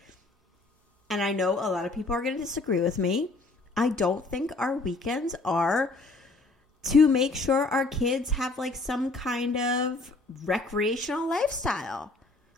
and i know a lot of people are going to disagree with me i don't think our weekends are to make sure our kids have like some kind of recreational lifestyle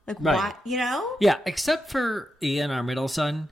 like Right. why you know Yeah, except for Ian, our middle son.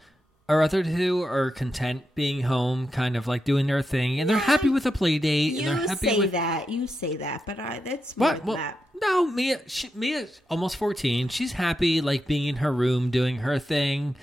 Our other two are content being home, kind of like doing their thing, and they're happy with a play date, and they're You happy say with that. You say that, but I, that's more What? Well, that. no, Mia. She, Mia's almost fourteen. She's happy, like being in her room doing her thing.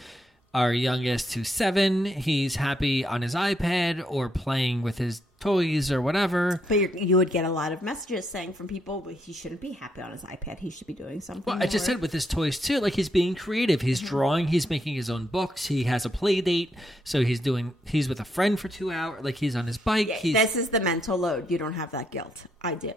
Our youngest, who's seven, he's happy on his iPad or playing with his toys or whatever. But you're, you would get a lot of messages saying from people he shouldn't be happy on his iPad. He should be doing something. Well, I just more." said with his toys too. Like he's being creative. He's Mm-hmm. drawing. He's making his own books. He has a play date. So he's doing. He's with a friend for two hours. Like he's on his bike. Yeah, he's, this is the mental load. You don't have that guilt. I do.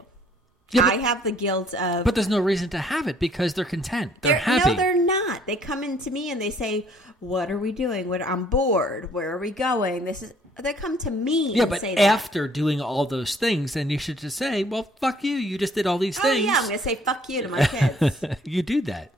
Yeah, but- I have the guilt of. but there's no reason to have it because they're content. They're, They're- happy. No, they're not. They come into me and they say, "What are we doing? What I'm bored. Where are we going? This is." They come to me. yeah, and but say that. after doing all those things, then you should just say, "Well, fuck you. You just did all these Oh things." yeah, I'm gonna say fuck you to my kids. you do that.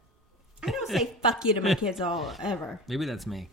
I don't say fuck you to my kids all ever. Maybe that's me.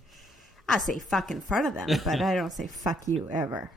I say fuck in front of them, but I don't say fuck you ever.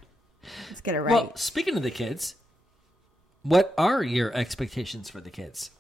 Let's get it right. Well, speaking of the kids, what are your expectations for the kids?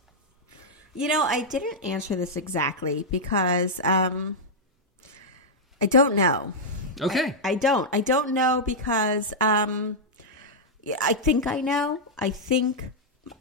You know, I didn't answer this exactly because um, I don't know. Okay. I don't. I don't know because um, I think I know. I think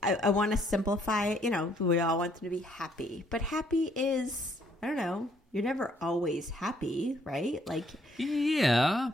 I, I want to simplify it. You know, we all want them to be happy, but happy is I don't know. You're never always happy, right? Like, Yeah,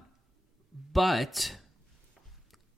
but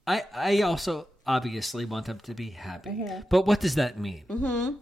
I I also obviously want them to be happy. But what does that mean? Mm-hmm.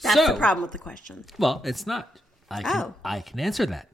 that's So- the problem with the question. Well, it's not. I can Oh. I can answer that.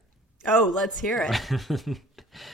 Oh, let's hear it.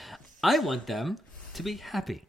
I want them to be happy.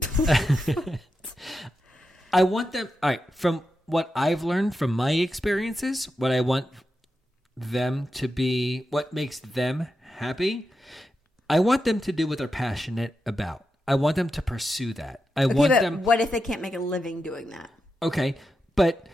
I want them. All right, from what I've learned from my experiences, what I want them to be, what makes them happy, I want them to do what they're passionate about. I want them to pursue that. I Okay, want them. what if they can't make a living doing that? Okay, but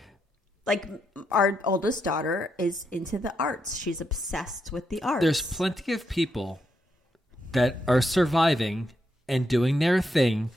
Like our oldest daughter is into the arts. She's obsessed with the arts. there's plenty of people that are surviving and doing their thing,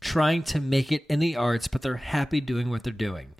trying to make it in the arts, but they're happy doing what they're doing.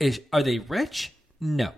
Is are they rich? No.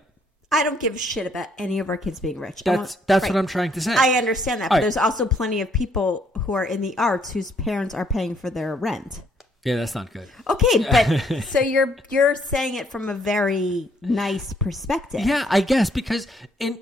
I don't give a shit about any of our kids being rich. That's that's right. what I'm trying to say. I understand that, All but right. there's also plenty of people who are in the arts whose parents are paying for their rent. Yeah, that's not good. Okay, but so you're you're saying it from a very nice perspective. Yeah, I guess because in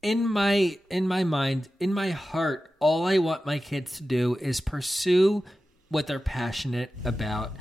in my in my mind, in my heart, all I want my kids to do is pursue what they're passionate about.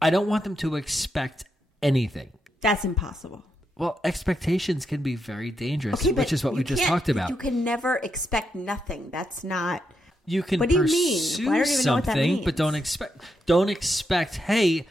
I don't want them to expect anything. That's impossible. Well, expectations can be very dangerous, Okay, which is what we just talked about. You can never expect nothing. That's not. You can What do you pursue mean? I don't even know what that something, means. but don't expect don't expect. Hey,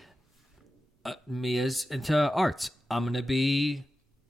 uh, Mia's into arts. I'm gonna be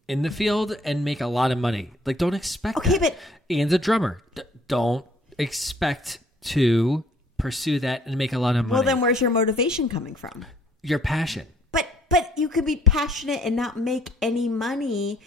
in the field and make a lot of money. Like, don't expect. Okay, that. but- Ian's a drummer. D- don't expect to pursue that and make a lot of money. Well, then where's your motivation coming from? your passion. But but you could be passionate and not make any money.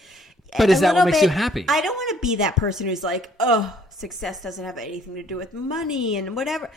But is that what makes you happy? I don't want to be that person who's like, oh, success doesn't have anything to do with money and whatever.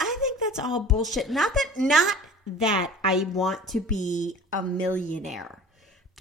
I think that's all bullshit. Not that not that I want to be a millionaire.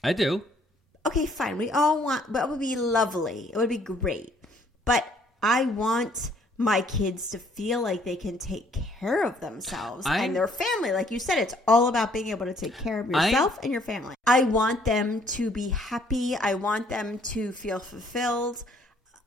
I do. Okay, fine. We all want, but it would be lovely. It would be great. But I want my kids to feel like they can take care of themselves I'm- and their family. Like you said, it's all about being able to take care of I- yourself and your family. I want them to be happy. I want them to feel fulfilled.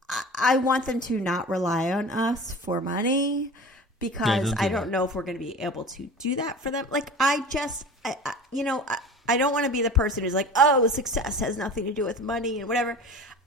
I- want them to not rely on us for money because don't do I don't know if we're going to be able to do that for them. Like I just, I, I, you know, I, I don't want to be the person who's like, oh, success has nothing to do with money and whatever.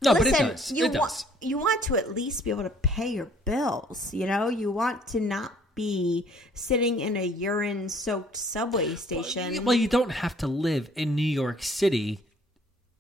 No, but it Listen, does. You It want does. you want to at least be able to pay your bills. You know, you want to not be sitting in a urine-soaked subway station. Well, you don't have to live in New York City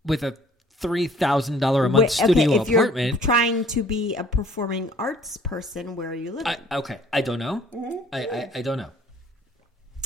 with a three thousand dollar a month Wait, studio if you're apartment. trying to be a performing arts person, where are you living? I, okay, I don't know. Mm-hmm. I, I I don't know.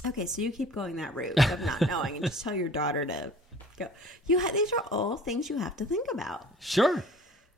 Okay, so you keep going that route of not knowing, and just tell your daughter to go. You ha- these are all things you have to think about. Sure.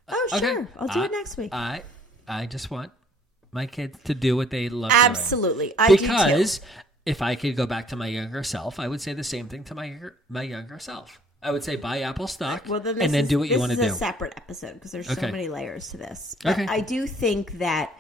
Oh, Okay. sure, I'll do I- it next week. I I just want my kids to do what they love. doing. Absolutely, I do too. because if I could go back to my younger self, I would say the same thing to my my younger self. I would say buy Apple stock Well, then and then is- do what you want to do. This is a separate episode because there's Okay. so many layers to this. But Okay. I do think that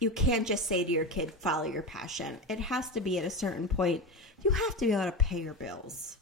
you can't just say to your kid, "Follow your passion." It has to be at a certain point. You have to be able to pay your bills.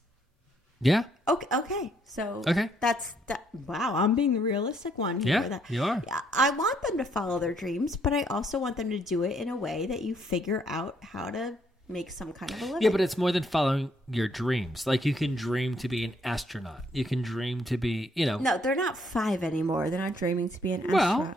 yeah. Okay. Okay. So Okay. that's that. Wow, I'm being the realistic one here. Yeah, That- you are. Yeah, I want them to follow their dreams, but I also want them to do it in a way that you figure out how to make some kind of a living. Yeah, but it's more than following your dreams. Like you can dream to be an astronaut. You can dream to be, you know. no, they're not five anymore. They're not dreaming to be an astronaut. Well.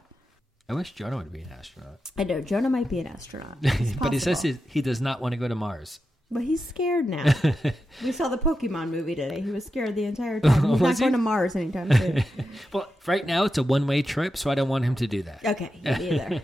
I wish Jonah would be an astronaut, I know Jonah might be an astronaut, but he says he, he does not want to go to Mars. but he's scared now. we saw the Pokemon movie today. He was scared the entire time. He's not he? going to Mars anytime soon. Well, right now it's a one-way trip, so I don't want him to do that. Okay, either.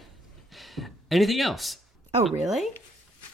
Anything else? Oh, really?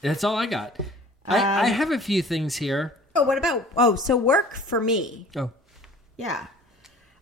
That's all I got. I, Um, I have a few things here. Oh, what about? Oh, so work for me. Oh, Yeah.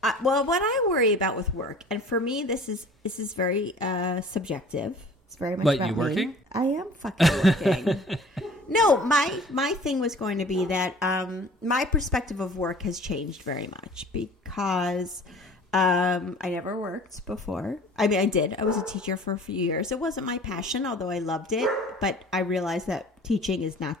Uh, well, what I worry about with work, and for me, this is this is very uh, subjective. It's very much. What, about you me. working? I am fucking working. no, my my thing was going to be that um, my perspective of work has changed very much because um, I never worked before. I mean, I did. I was a teacher for a few years. It wasn't my passion, although I loved it. But I realized that teaching is not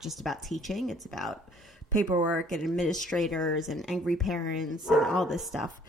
just about teaching; it's about paperwork and administrators and angry parents and all this stuff.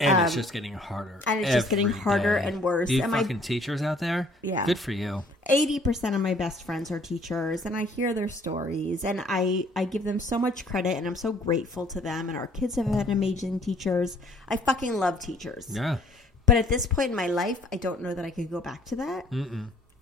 And it's Um, just getting harder. and it's just getting harder day. and worse. You And my- fucking teachers out there. Yeah. Good for you. 80% of my best friends are teachers and I hear their stories and I, I give them so much credit and I'm so grateful to them and our kids have had amazing teachers. I fucking love teachers. Yeah. But at this point in my life, I don't know that I could go back to that.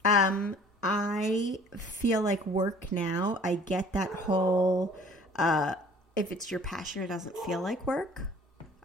Um, I feel like work now, I get that whole, uh, if it's your passion, it doesn't feel like work.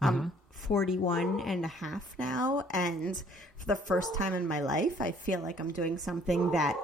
I'm 41 and a half now. And for the first time in my life, I feel like I'm doing something that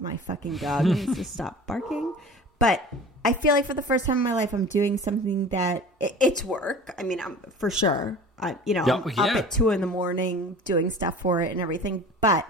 my fucking dog needs to stop barking. But I feel like for the first time in my life, I'm doing something that it, it's work. I mean, I'm for sure. I, you know, Yeah, I'm yeah. up at two in the morning doing stuff for it and everything. But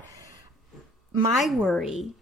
my worry,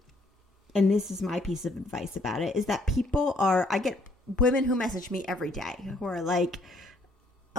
and this is my piece of advice about it, is that people are. I get women who message me every day who are like,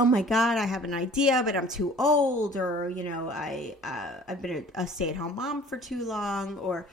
"Oh my god, I have an idea, but I'm too old," or you know, I uh, I've been a, a stay at home mom for too long, or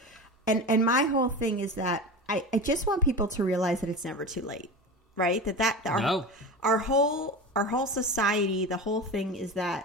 and and my whole thing is that I I just want people to realize that it's never too late, right? That that our No. our whole our whole society, the whole thing is that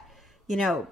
you know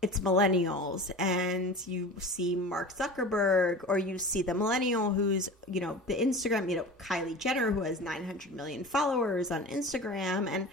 it's millennials and you see Mark Zuckerberg or you see the millennial who's, you know, the Instagram, you know, Kylie Jenner who has 900 million followers on Instagram and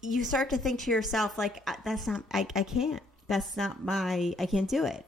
you start to think to yourself like "Uh, that's not I, I can't. That's not my I can't do it.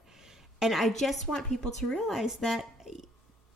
And I just want people to realize that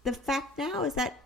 the fact now is that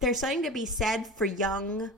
there's something to be said for young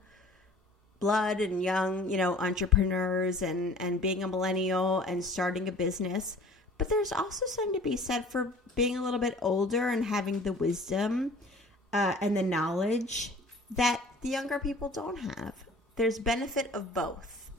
blood and young, you know, entrepreneurs and and being a millennial and starting a business. But there's also something to be said for being a little bit older and having the wisdom uh, and the knowledge that the younger people don't have. There's benefit of both.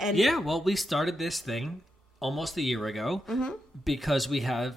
And Yeah, well, we started this thing almost a year ago Mm-hmm. because we have,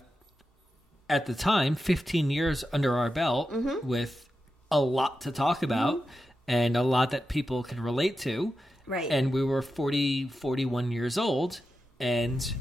at the time, 15 years under our belt Mm-hmm. with a lot to talk about and a lot that people can relate to. Right. And we were 40, 41 years old, and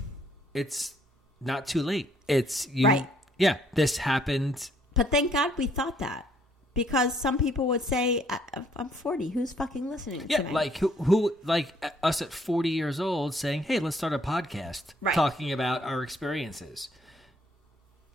it's not too late. It's you. Right. Yeah, this happened. But thank God we thought that. Because some people would say, "I- I'm 40. Who's fucking listening to Yeah, like who, who, like us at 40 years old saying, hey, let's start a podcast Right. talking about our experiences.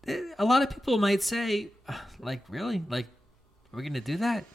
Eh, A lot of people might say, "Ah, like, really? Like, we're going to do that?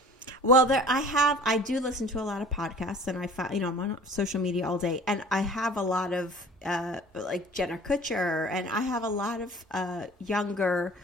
Well, there I have I do listen to a lot of podcasts, and I find you know I'm on social media all day, and I have a lot of uh, like Jenna Kutcher, and I have a lot of uh, younger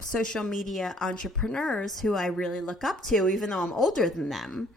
social media entrepreneurs who I really look up to, even though I'm older than them.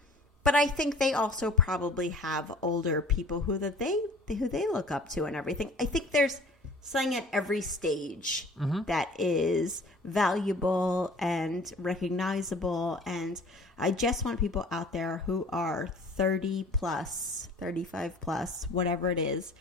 But I think they also probably have older people who that they who they look up to and everything. I think there's something at every stage that is valuable and recognizable and I just want people out there who are 30 plus, 35 plus, whatever it is,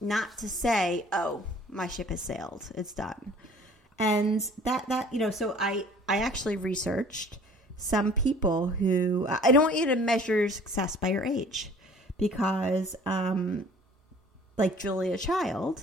not to say, "Oh, my ship has sailed. It's done." and that that you know so i i actually researched some people who i don't want you to measure success by your age because um like julia child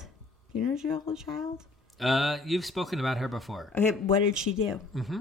do you know julia child Uh, you've spoken about her before. okay what did she do mm-hmm.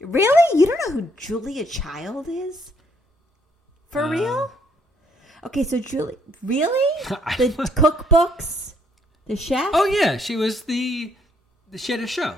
really you don't know who julia child is for Uh, real okay so julie really the cookbooks the chef Oh, yeah, she was the, the she had a show.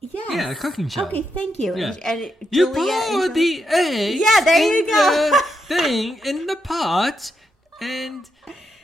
Yeah. yeah, a cooking show. okay thank you Yeah. and, and You Julia pour the eggs Yeah, there you go. the thing in the pot, and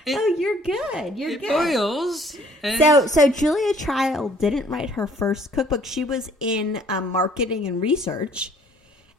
it, Oh, you're good. You're it good. boils. So, so Julia Child didn't write her first cookbook. She was in um, marketing and research,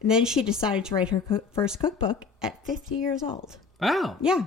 and then she decided to write her cook- first cookbook at 50 years old. wow. Yeah.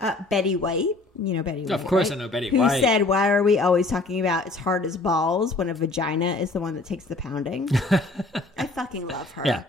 Uh, Betty White, you know Betty White. Of course right? I know Betty Who White. said, "Why are we always talking about it's hard as balls when a vagina is the one that takes the pounding?" I fucking love her. Yeah.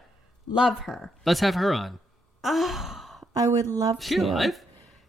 love her. Let's have her on. Oh, I would love She to. alive?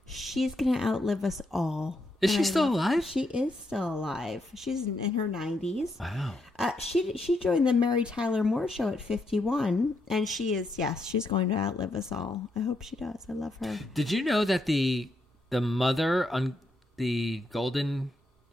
She's gonna outlive us all. Is she I still love- alive? She is still alive. She's in, in her nineties. Wow. Uh, she she joined the Mary Tyler Moore show at fifty one, and she is yes, she's going to outlive us all. I hope she does. I love her. Did you know that the the mother on the Golden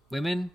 Women,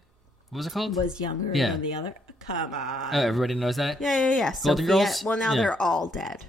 what was it called? Was younger Yeah. than the other. Come on. Oh, everybody knows that. yeah, yeah, yeah. Golden Sophia- Girls? Well, now Yeah. they're all dead.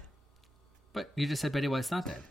But you just said Betty White's not dead.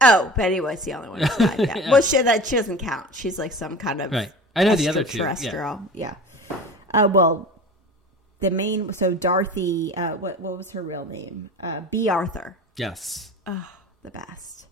Oh, Betty White's the only one who's alive. Yeah. Well, she that she doesn't count. She's like some kind of Right. I know the other two, yeah. Yeah. Uh, well, the main so Dorothy. Uh, what what was her real name? Uh, Bea Arthur. Yes. Oh, the best.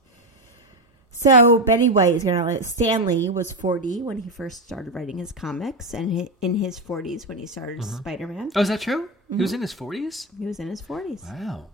So Betty White is going to let Stan Lee was 40 when he first started writing his comics and hi- in his 40s when he started Uh-huh. Spider-Man. Oh, is that true? He Mm-hmm. was in his forties. He was in his 40s. Wow.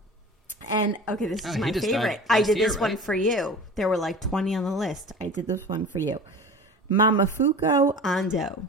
And okay, this is Oh, my favorite. I did year, this one for you. There were like 20 on the list. I did this one for you. Momofuku Ando.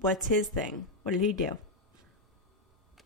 What's his thing? What did he do?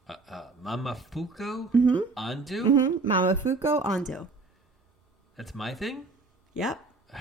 Uh, uh, Momofuku Mm-hmm. Ando. Momofuku Ando. That's my thing. Yep.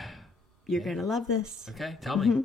You're going to love this. Okay, tell Mm-hmm. me.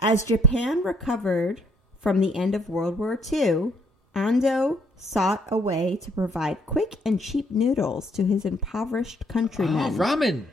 As Japan recovered from the end of World War II, Ando sought a way to provide quick and cheap noodles to his impoverished Oh, countrymen. ramen.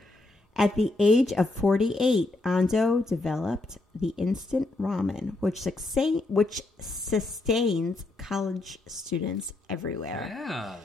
At the age of 48, Ando developed the instant ramen, which, sustain, which sustains college students everywhere. Yeah.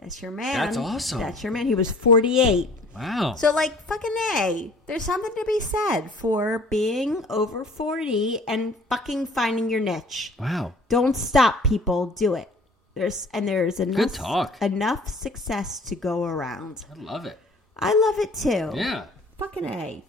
That's your man. That's awesome. That's your man. He was 48. Wow. So, like, fucking A, there's something to be said for being over 40 and fucking finding your niche. wow. Don't stop, people. Do it. There's and there's enough talk. enough success to go around. I love it. I love it too. Yeah. Fucking A.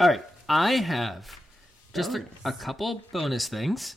All right. I have just a, Bonus. a couple bonus things.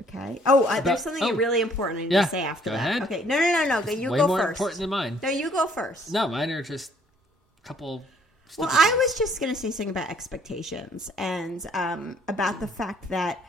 Okay. Oh, uh, there's something oh. really important I need Yeah, to say after go that. ahead. Okay. No, no, no, no. You Way go more first. important than mine. No, you go first. No, mine are just a couple. Well, stupid I things. was just going to say something about expectations and um, about the fact that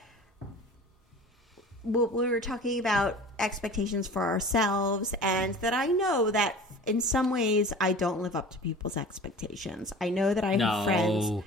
we we were talking about expectations for ourselves, and that I know that in some ways I don't live up to people's expectations. I know that I have friends.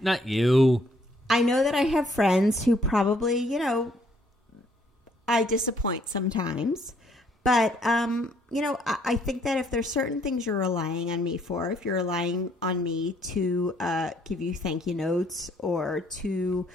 Not you. I know that I have friends who probably, you know, I disappoint sometimes. But, um, you know, I, I think that if there's certain things you're relying on me for, if you're relying on me to uh, give you thank you notes or to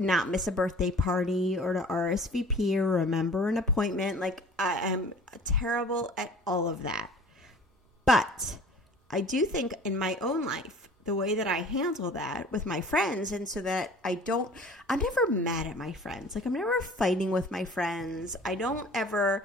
not miss a birthday party or to RSVP or remember an appointment, like I am terrible at all of that. But I do think in my own life, the way that I handle that with my friends, and so that I don't, I'm never mad at my friends. Like, I'm never fighting with my friends. I don't ever,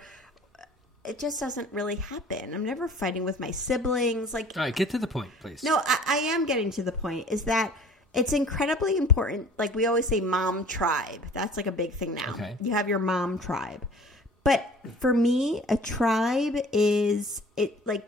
it just doesn't really happen. I'm never fighting with my siblings. Like, All right, get to the point, please. no, I, I am getting to the point is that it's incredibly important. Like we always say, mom tribe. That's like a big thing now. Okay. You have your mom tribe. But for me, a tribe is it like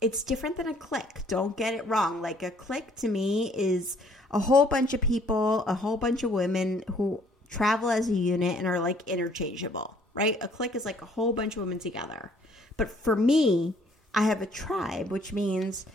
it's different than a clique. Don't get it wrong. Like a clique to me is a whole bunch of people, a whole bunch of women who travel as a unit and are like interchangeable, right? A clique is like a whole bunch of women together. But for me, I have a tribe, which means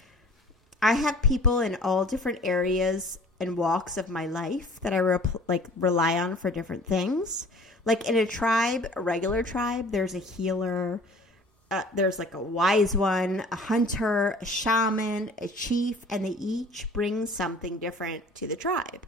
I have people in all different areas and walks of my life that I like rely on for different things. Like in a tribe, a regular tribe, there's a healer, uh, there's like a wise one, a hunter, a shaman, a chief, and they each bring something different to the tribe.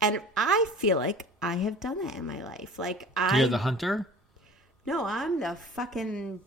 And I feel like I have done that in my life. Like I, You're the hunter. no, I'm the fucking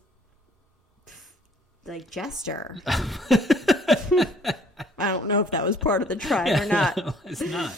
like jester. I don't know if that was part of the tribe or not. it's not.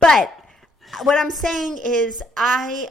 But what I'm saying is I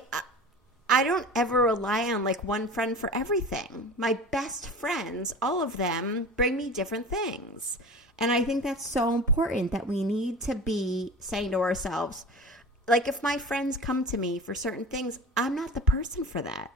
I don't ever rely on like one friend for everything. My best friends, all of them bring me different things. And I think that's so important that we need to be saying to ourselves like if my friends come to me for certain things, I'm not the person for that.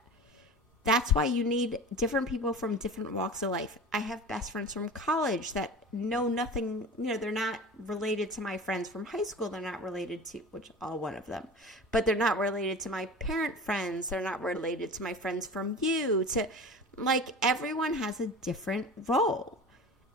That's why you need different people from different walks of life. I have best friends from college that know nothing, you know, they're not related to my friends from high school. They're not related to, which all one of them, but they're not related to my parent friends. They're not related to my friends from you. To like everyone has a different role.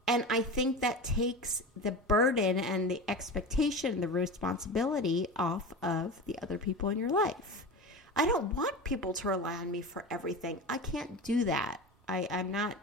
And I think that takes the burden and the expectation, the responsibility off of the other people in your life. I don't want people to rely on me for everything. I can't do that. I, I'm not.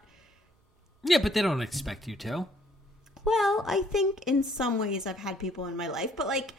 Yeah, but they don't expect you to. Well, I think in some ways I've had people in my life, but like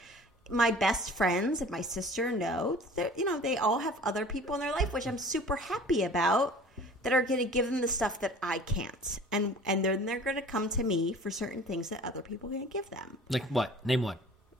my best friends and my sister know, that you know, they all have other people in their life, which I'm super happy about. That are going to give them the stuff that I can't, and and then they're going to come to me for certain things that other people can't give them. Like what? Name one.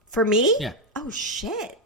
For me, Yeah. Oh shit,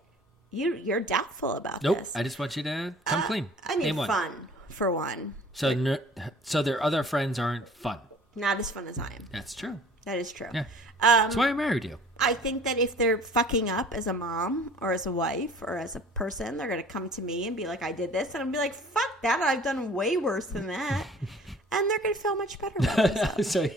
you you're doubtful about Nope. this. I just want you to come clean. I need Name one. fun for one. So, n- so their other friends aren't fun. Not as fun as I am. That's true. That is true. Yeah. Um, That's why I married you. I think that if they're fucking up as a mom or as a wife or as a person, they're going to come to me and be like, I did this. And I'll be like, fuck that. I've done way worse than that. and they're going to feel much better about themselves. so,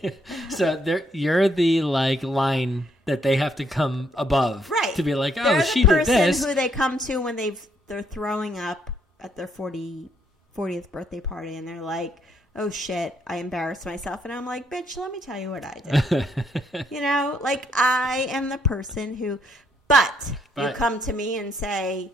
so they're, you're the like line that they have to come above, right. To be like, oh, They're she the did person this. who they come to when they've, they're throwing up at their 40 40th birthday party and they're like, oh shit, I embarrassed myself. And I'm like, bitch, let me tell you what I did. you know, like I am the person who, but, you come to me and say,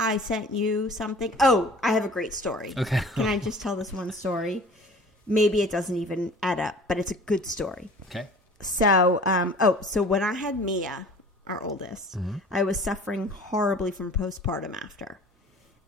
I sent you something. Oh, I have a great story. Okay. Can I just tell this one story? Maybe it doesn't even add up, but it's a good story. Okay. So, um, oh, so when I had Mia, our oldest, I was suffering horribly from postpartum after.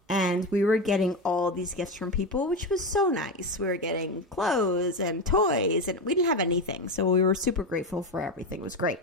And we were getting all these gifts from people, which was so nice. We were getting clothes and toys, and we didn't have anything. So we were super grateful for everything. It was great.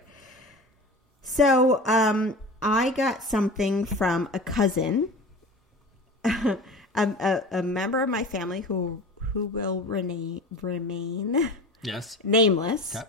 So um, I got something from a cousin, a, a, a member of my family who who will remain, remain Yes. nameless, Okay.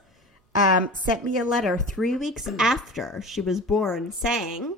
um, sent me a letter three weeks after she was born saying,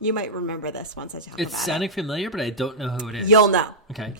You might remember this once I talk It's about sounding familiar, but I don't know who it is. You'll know. Okay.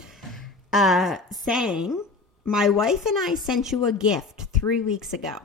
Uh, saying, My wife and I sent you a gift three weeks ago.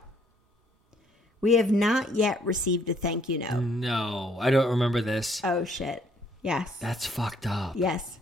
We have not yet received a thank you note. No, I don't remember this. Oh, shit. Yes. That's fucked up. Yes.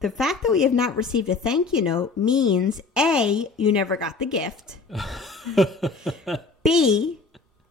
The fact that we have not received a thank you note means A, you never got the gift. B,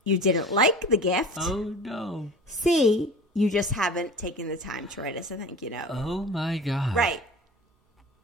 you didn't like the gift. Oh no. C, you just haven't taken the time to write us a thank you note. Oh my god. Right.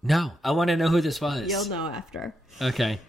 No, I want to know who this was. You'll know after. Okay.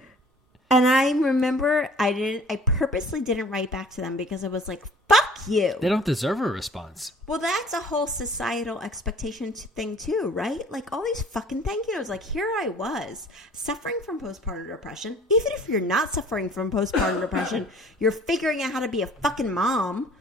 And I remember I didn't I purposely didn't write back to them because I was like, fuck you. They don't deserve a response. Well, that's a whole societal expectation thing too, right? Like all these fucking thank you notes. Like here I was suffering from postpartum depression. Even if you're not suffering from postpartum depression, you're figuring out how to be a fucking mom.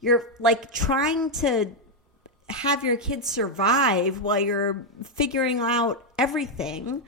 You're like trying to have your kids survive while you're figuring out everything.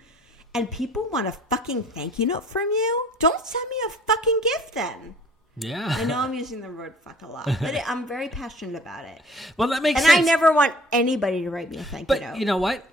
And people want a fucking thank you note from you? Don't send me a fucking gift then. Yeah. I know I'm using the word fuck a lot, but it, I'm very passionate about it. Well, that makes And sense. I never want anybody to write me a thank you But note. you know what?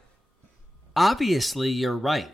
Obviously, you're right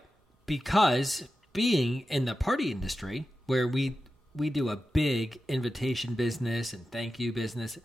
because being in the party industry, where we we do a big invitation business and thank you business,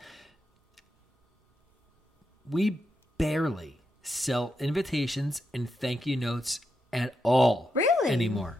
we barely sell invitations and thank you notes at all. Really? anymore?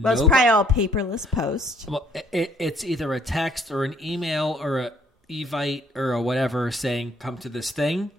well, it's probably all paperless post. well, it, it's either a text or an email or a evite or a whatever saying come to this thing.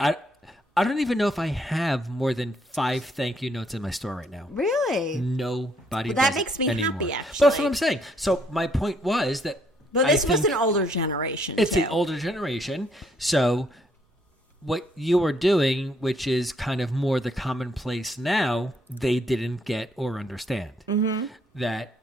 I I don't even know if I have more than five thank you notes in my store right now. Really? Nobody. Well, that makes me anymore. happy, But that's what I'm saying. So my point was that. But this was an older generation. It's too. the older generation. So what you are doing, which is kind of more the commonplace now, they didn't get or understand. Mm-hmm. That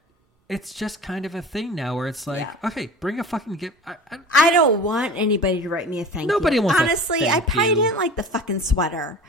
it's just kind of a thing now where it's like, Yeah. okay, bring a fucking gift. I, I, I don't want anybody to write me a thank Nobody you. wants Honestly, I probably you. didn't like the fucking sweater.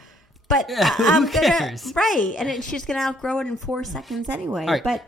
But Yeah, who I'm gonna right, and it, she's gonna outgrow it in four seconds anyway. All right. But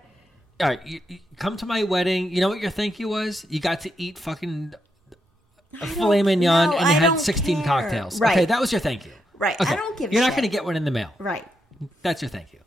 all right, you, you come to my wedding. You know what your thank you was? You got to eat fucking a filet mignon no, and you I had 16 care. cocktails. Right. Okay, that was your thank you. Right, I don't give You're not going to get one in the mail. right. That's your thank you.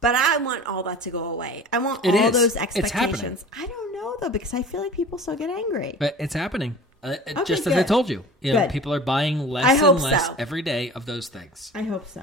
But I want all that to go away. I want It all is. those expectations. I don't know though because I feel like people still get angry. But it's happening. Uh, Okay, just as I told you. You know, Good. people are buying less and less so. every day of those things. I hope so.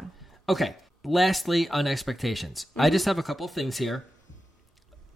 Okay. Lastly, on expectations, I Mm-hmm. just have a couple things here.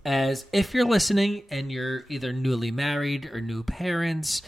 As if you're listening and you're either newly married or new parents,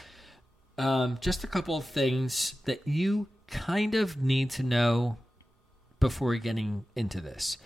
um, just a couple of things that you kind of need to know before getting into this.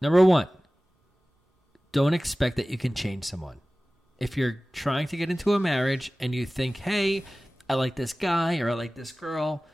Number one, don't expect that you can change someone. If you're trying to get into a marriage and you think, hey, I like this guy or I like this girl,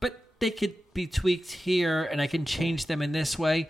but they could be tweaked here and I can change them in this way,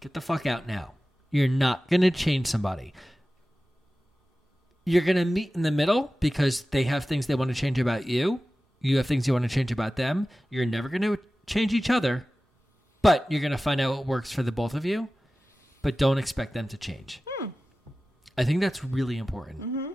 get the fuck out now. You're not going to change somebody. You're going to meet in the middle because they have things they want to change about you. You have things you want to change about them. You're never going to change each other, but you're going to find out what works for the both of you. But don't expect them to change. Hmm. I think that's really important. Mm-hmm.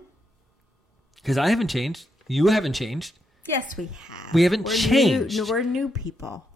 Because I haven't changed. You haven't changed. Yes, we have. We haven't we're changed. New, we're new people.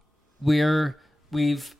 We're we've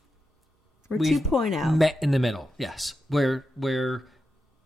We're we've 2.0. met in the middle. Yes, we're we're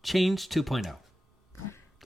changed 2.0.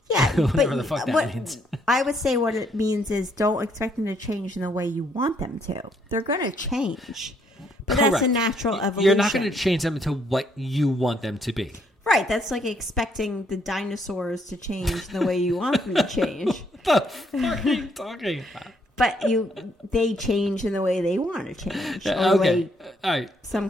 Yeah, Whatever but the fuck that what, means. I would say what it means is don't expect them to change in the way you want them to. They're going to change, but that's a natural evolution. You're not going to change them into what you want them to be. right. That's like expecting the dinosaurs to change the way you want them to change. What the fuck are you talking about? But you, they change in the way they want to change, or Okay. way All right. some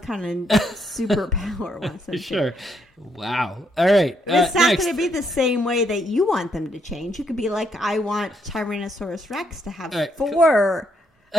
kind of superpower wants them to. Sure. Wow. All right. Uh, It's not going to be the same way that you want them to change. You could be like, I want Tyrannosaurus Rex to have right, four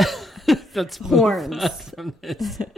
Let's horns. on from this.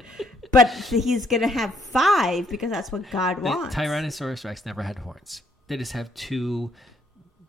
But he's going to have five because that's what God The wants. Tyrannosaurus Rex never had horns. They just have two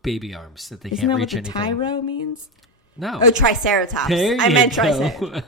baby arms that they Isn't can't that what reach the anything. tyro means? No. Oh, Triceratops. There I meant go. Triceratops.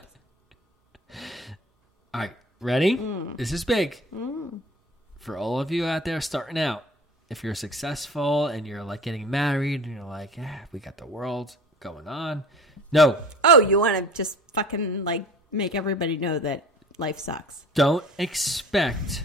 all right. Ready? Mm. This is big. For all of you out there starting out, if you're successful and you're like getting married and you're like, yeah, we got the world going on. No, Oh, you want to just fucking like make everybody know that life sucks. don't expect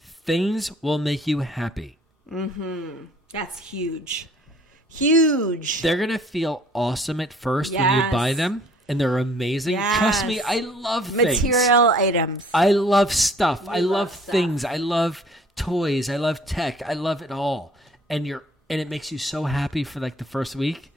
things will make you happy. Mm-hmm. That's huge. Huge. They're gonna feel awesome at first when you Yes. buy them, and they're amazing. Trust me, Yes. I love things. Material items. I love stuff. I love, love stuff. things. I love toys. I love tech. I love it all. And you're and it makes you so happy for like the first week.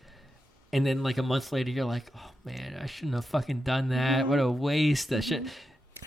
And then like a month later you're like, "Oh man, I shouldn't have fucking done that. What a waste." I should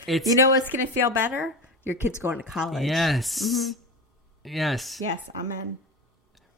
It's You know what's going to feel better? Your kid's going to college. Yes. Mm-hmm. Yes. Yes, amen.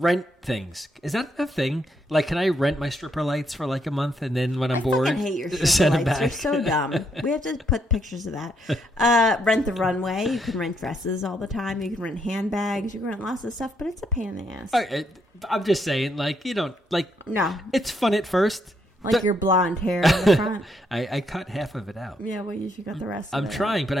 Rent things. Is that a thing? Like can I rent my stripper lights for like a month and then when I'm I bored fucking hate your send stripper them lights. They're so dumb. we have to put pictures of that. Uh, rent the runway. You can rent dresses all the time. You can rent handbags. You can rent lots of stuff, but it's a pain in the ass. Right, I'm just saying like you don't like No, it's fun at first. like But- your blonde hair in the front. I, I cut half of it out. yeah, well, you should got the rest. I'm of it. trying, but I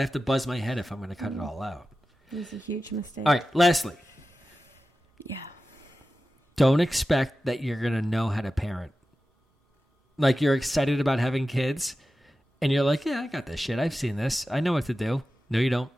have to buzz my head if I'm going to cut it all out. It's a huge mistake. All right, lastly, Yeah. Don't expect that you're going to know how to parent. Like you're excited about having kids and you're like, "Yeah, I got this shit. I've seen this. I know what to do." No, you don't.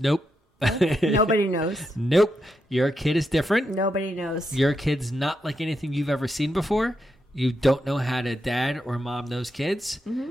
Nope. Nobody knows. nope. Your kid is different. Nobody knows. Your kid's not like anything you've ever seen before. You don't know how to dad or mom those kids. Mm-hmm.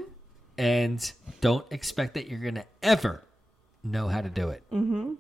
And don't expect that you're going to ever know how to do it. Mm-hmm.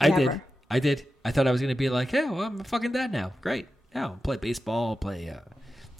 I did. I did. I thought I was going to be like, hey, well, I'm a fucking dad now. Great. Yeah, I'll play baseball, play uh,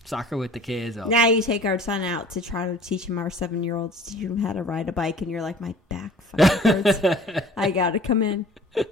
soccer with the kids. I'll... Now you take our son out to try to teach him our seven year olds teach him how to ride a bike, and you're like, my back fucking hurts. I got to come in.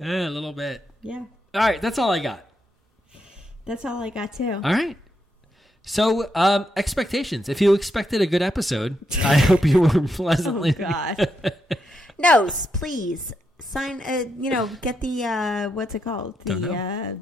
Yeah, a little bit. Yeah, All right, that's all I got. that's all I got too. All right. So, um, expectations. If you expected a good episode, I hope you were Oh pleasantly. God. no, please sign. Uh, you know, get the uh, what's it called? The uh,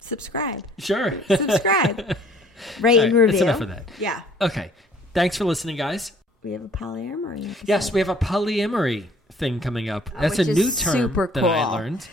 subscribe. Sure. Subscribe. Rate All and right, review. that's enough of that. Yeah, Okay. Thanks for listening, guys. we have a polyamory. Episode. Yes, we have a polyamory thing coming up. That's a new term super that I learned.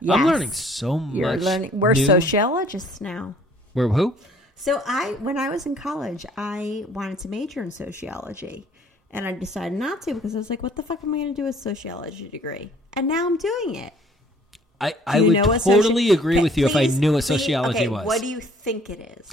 Yes. I'm learning so much. You're learning. We're new- sociologists now. We're who? So I, when I was in college, I wanted to major in sociology, and I decided not to because I was like, "What the fuck am I going to do with a sociology degree?" And now I'm doing it. I, I would totally soci- agree with you if I knew what please- sociology okay, was. What do you think it is?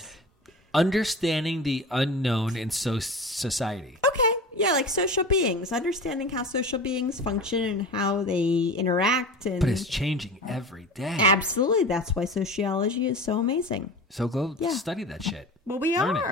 Understanding the unknown in so- society. Okay, yeah, like social beings, understanding how social beings function and how they interact, and But it's changing every day. absolutely that's why sociology is so amazing. So go Yeah. study that shit. Well, we Learn it.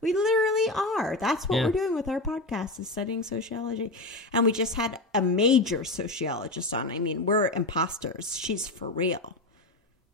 We literally are. That's what Yeah. we're doing with our podcast is studying sociology. And we just had a major sociologist on. I mean, we're imposters. She's for real.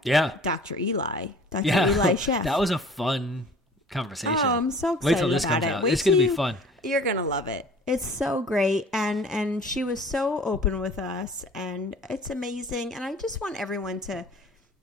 Yeah. Dr. Eli. Dr. Yeah. Eli Sheff. that was a fun conversation. Oh, I'm so excited Wait till this about comes it. out. Wait it's going to till be fun. You're gonna love it. It's so great, and and she was so open with us, and it's amazing. And I just want everyone to,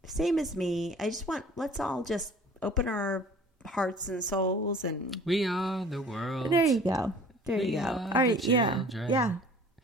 same as me. I just want let's all just open our hearts and souls, and We are the world. there you go, there We you go. are All yeah, children. yeah,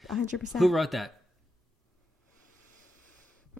hundred percent. Who wrote that?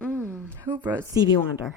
Mm, who wrote Stevie Wonder?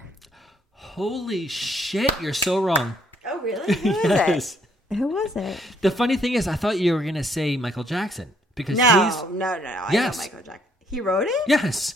Holy shit, you're so wrong. Oh, really? Who is Yes. it? Who was it? The funny thing is, I thought you were going to say Michael Jackson because No, he's no, no, no. I Yes. know Michael Jackson. He wrote it. yes,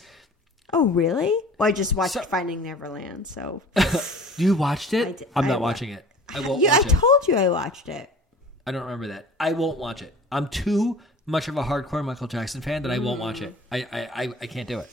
Oh, really? Well, I just watched So- Finding Neverland, so You watched it? I did- I'm not wa- watching it. I won't Yeah, I watch it. told you I watched it. I don't remember that. I won't watch it. I'm too much of a hardcore Michael Jackson fan that I won't watch it. I I, I, I can't do it.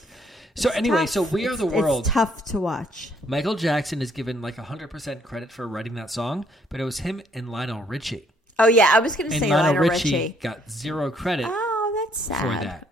So anyway, Tough. so We Are It's- the World. It's tough to watch. Michael Jackson is given like 100% credit for writing that song, but it was him and Lionel Richie. Oh yeah, I was going to say Lionel, Lionel Richie, Richie. got zero credit Oh, that's sad. for that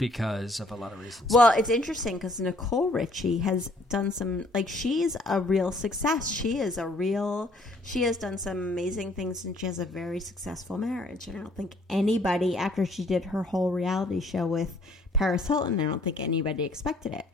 because of a lot of reasons. Well, it's interesting because Nicole Richie has done some, like, she's a real success. She is a real, she has done some amazing things and she has a very successful marriage. And I don't think anybody, after she did her whole reality show with Paris Hilton, I don't think anybody expected it.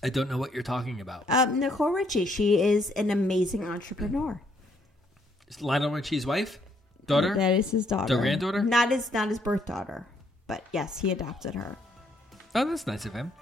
I don't know what you're talking about. Um, Nicole Richie, she is an amazing entrepreneur. Is Lionel Richie's wife? Daughter? That is his daughter. Their granddaughter? Not his, not his birth daughter. But yes, he adopted her. Oh, that's nice of him.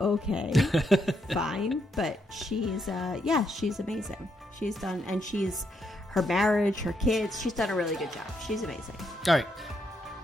okay fine but she's uh yeah she's amazing she's done and she's her marriage her kids she's done a really good job she's amazing All right.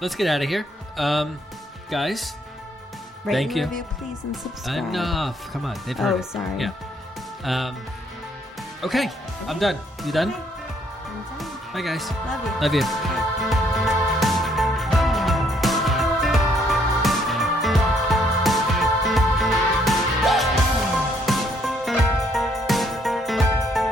Let's get out of here. Um, guys, Rate Thank you. review please and subscribe enough. Come on. They've heard Oh, it. sorry. Yeah. Um, okay. I'm done. You done? I'm done. Bye, guys. love you Love you.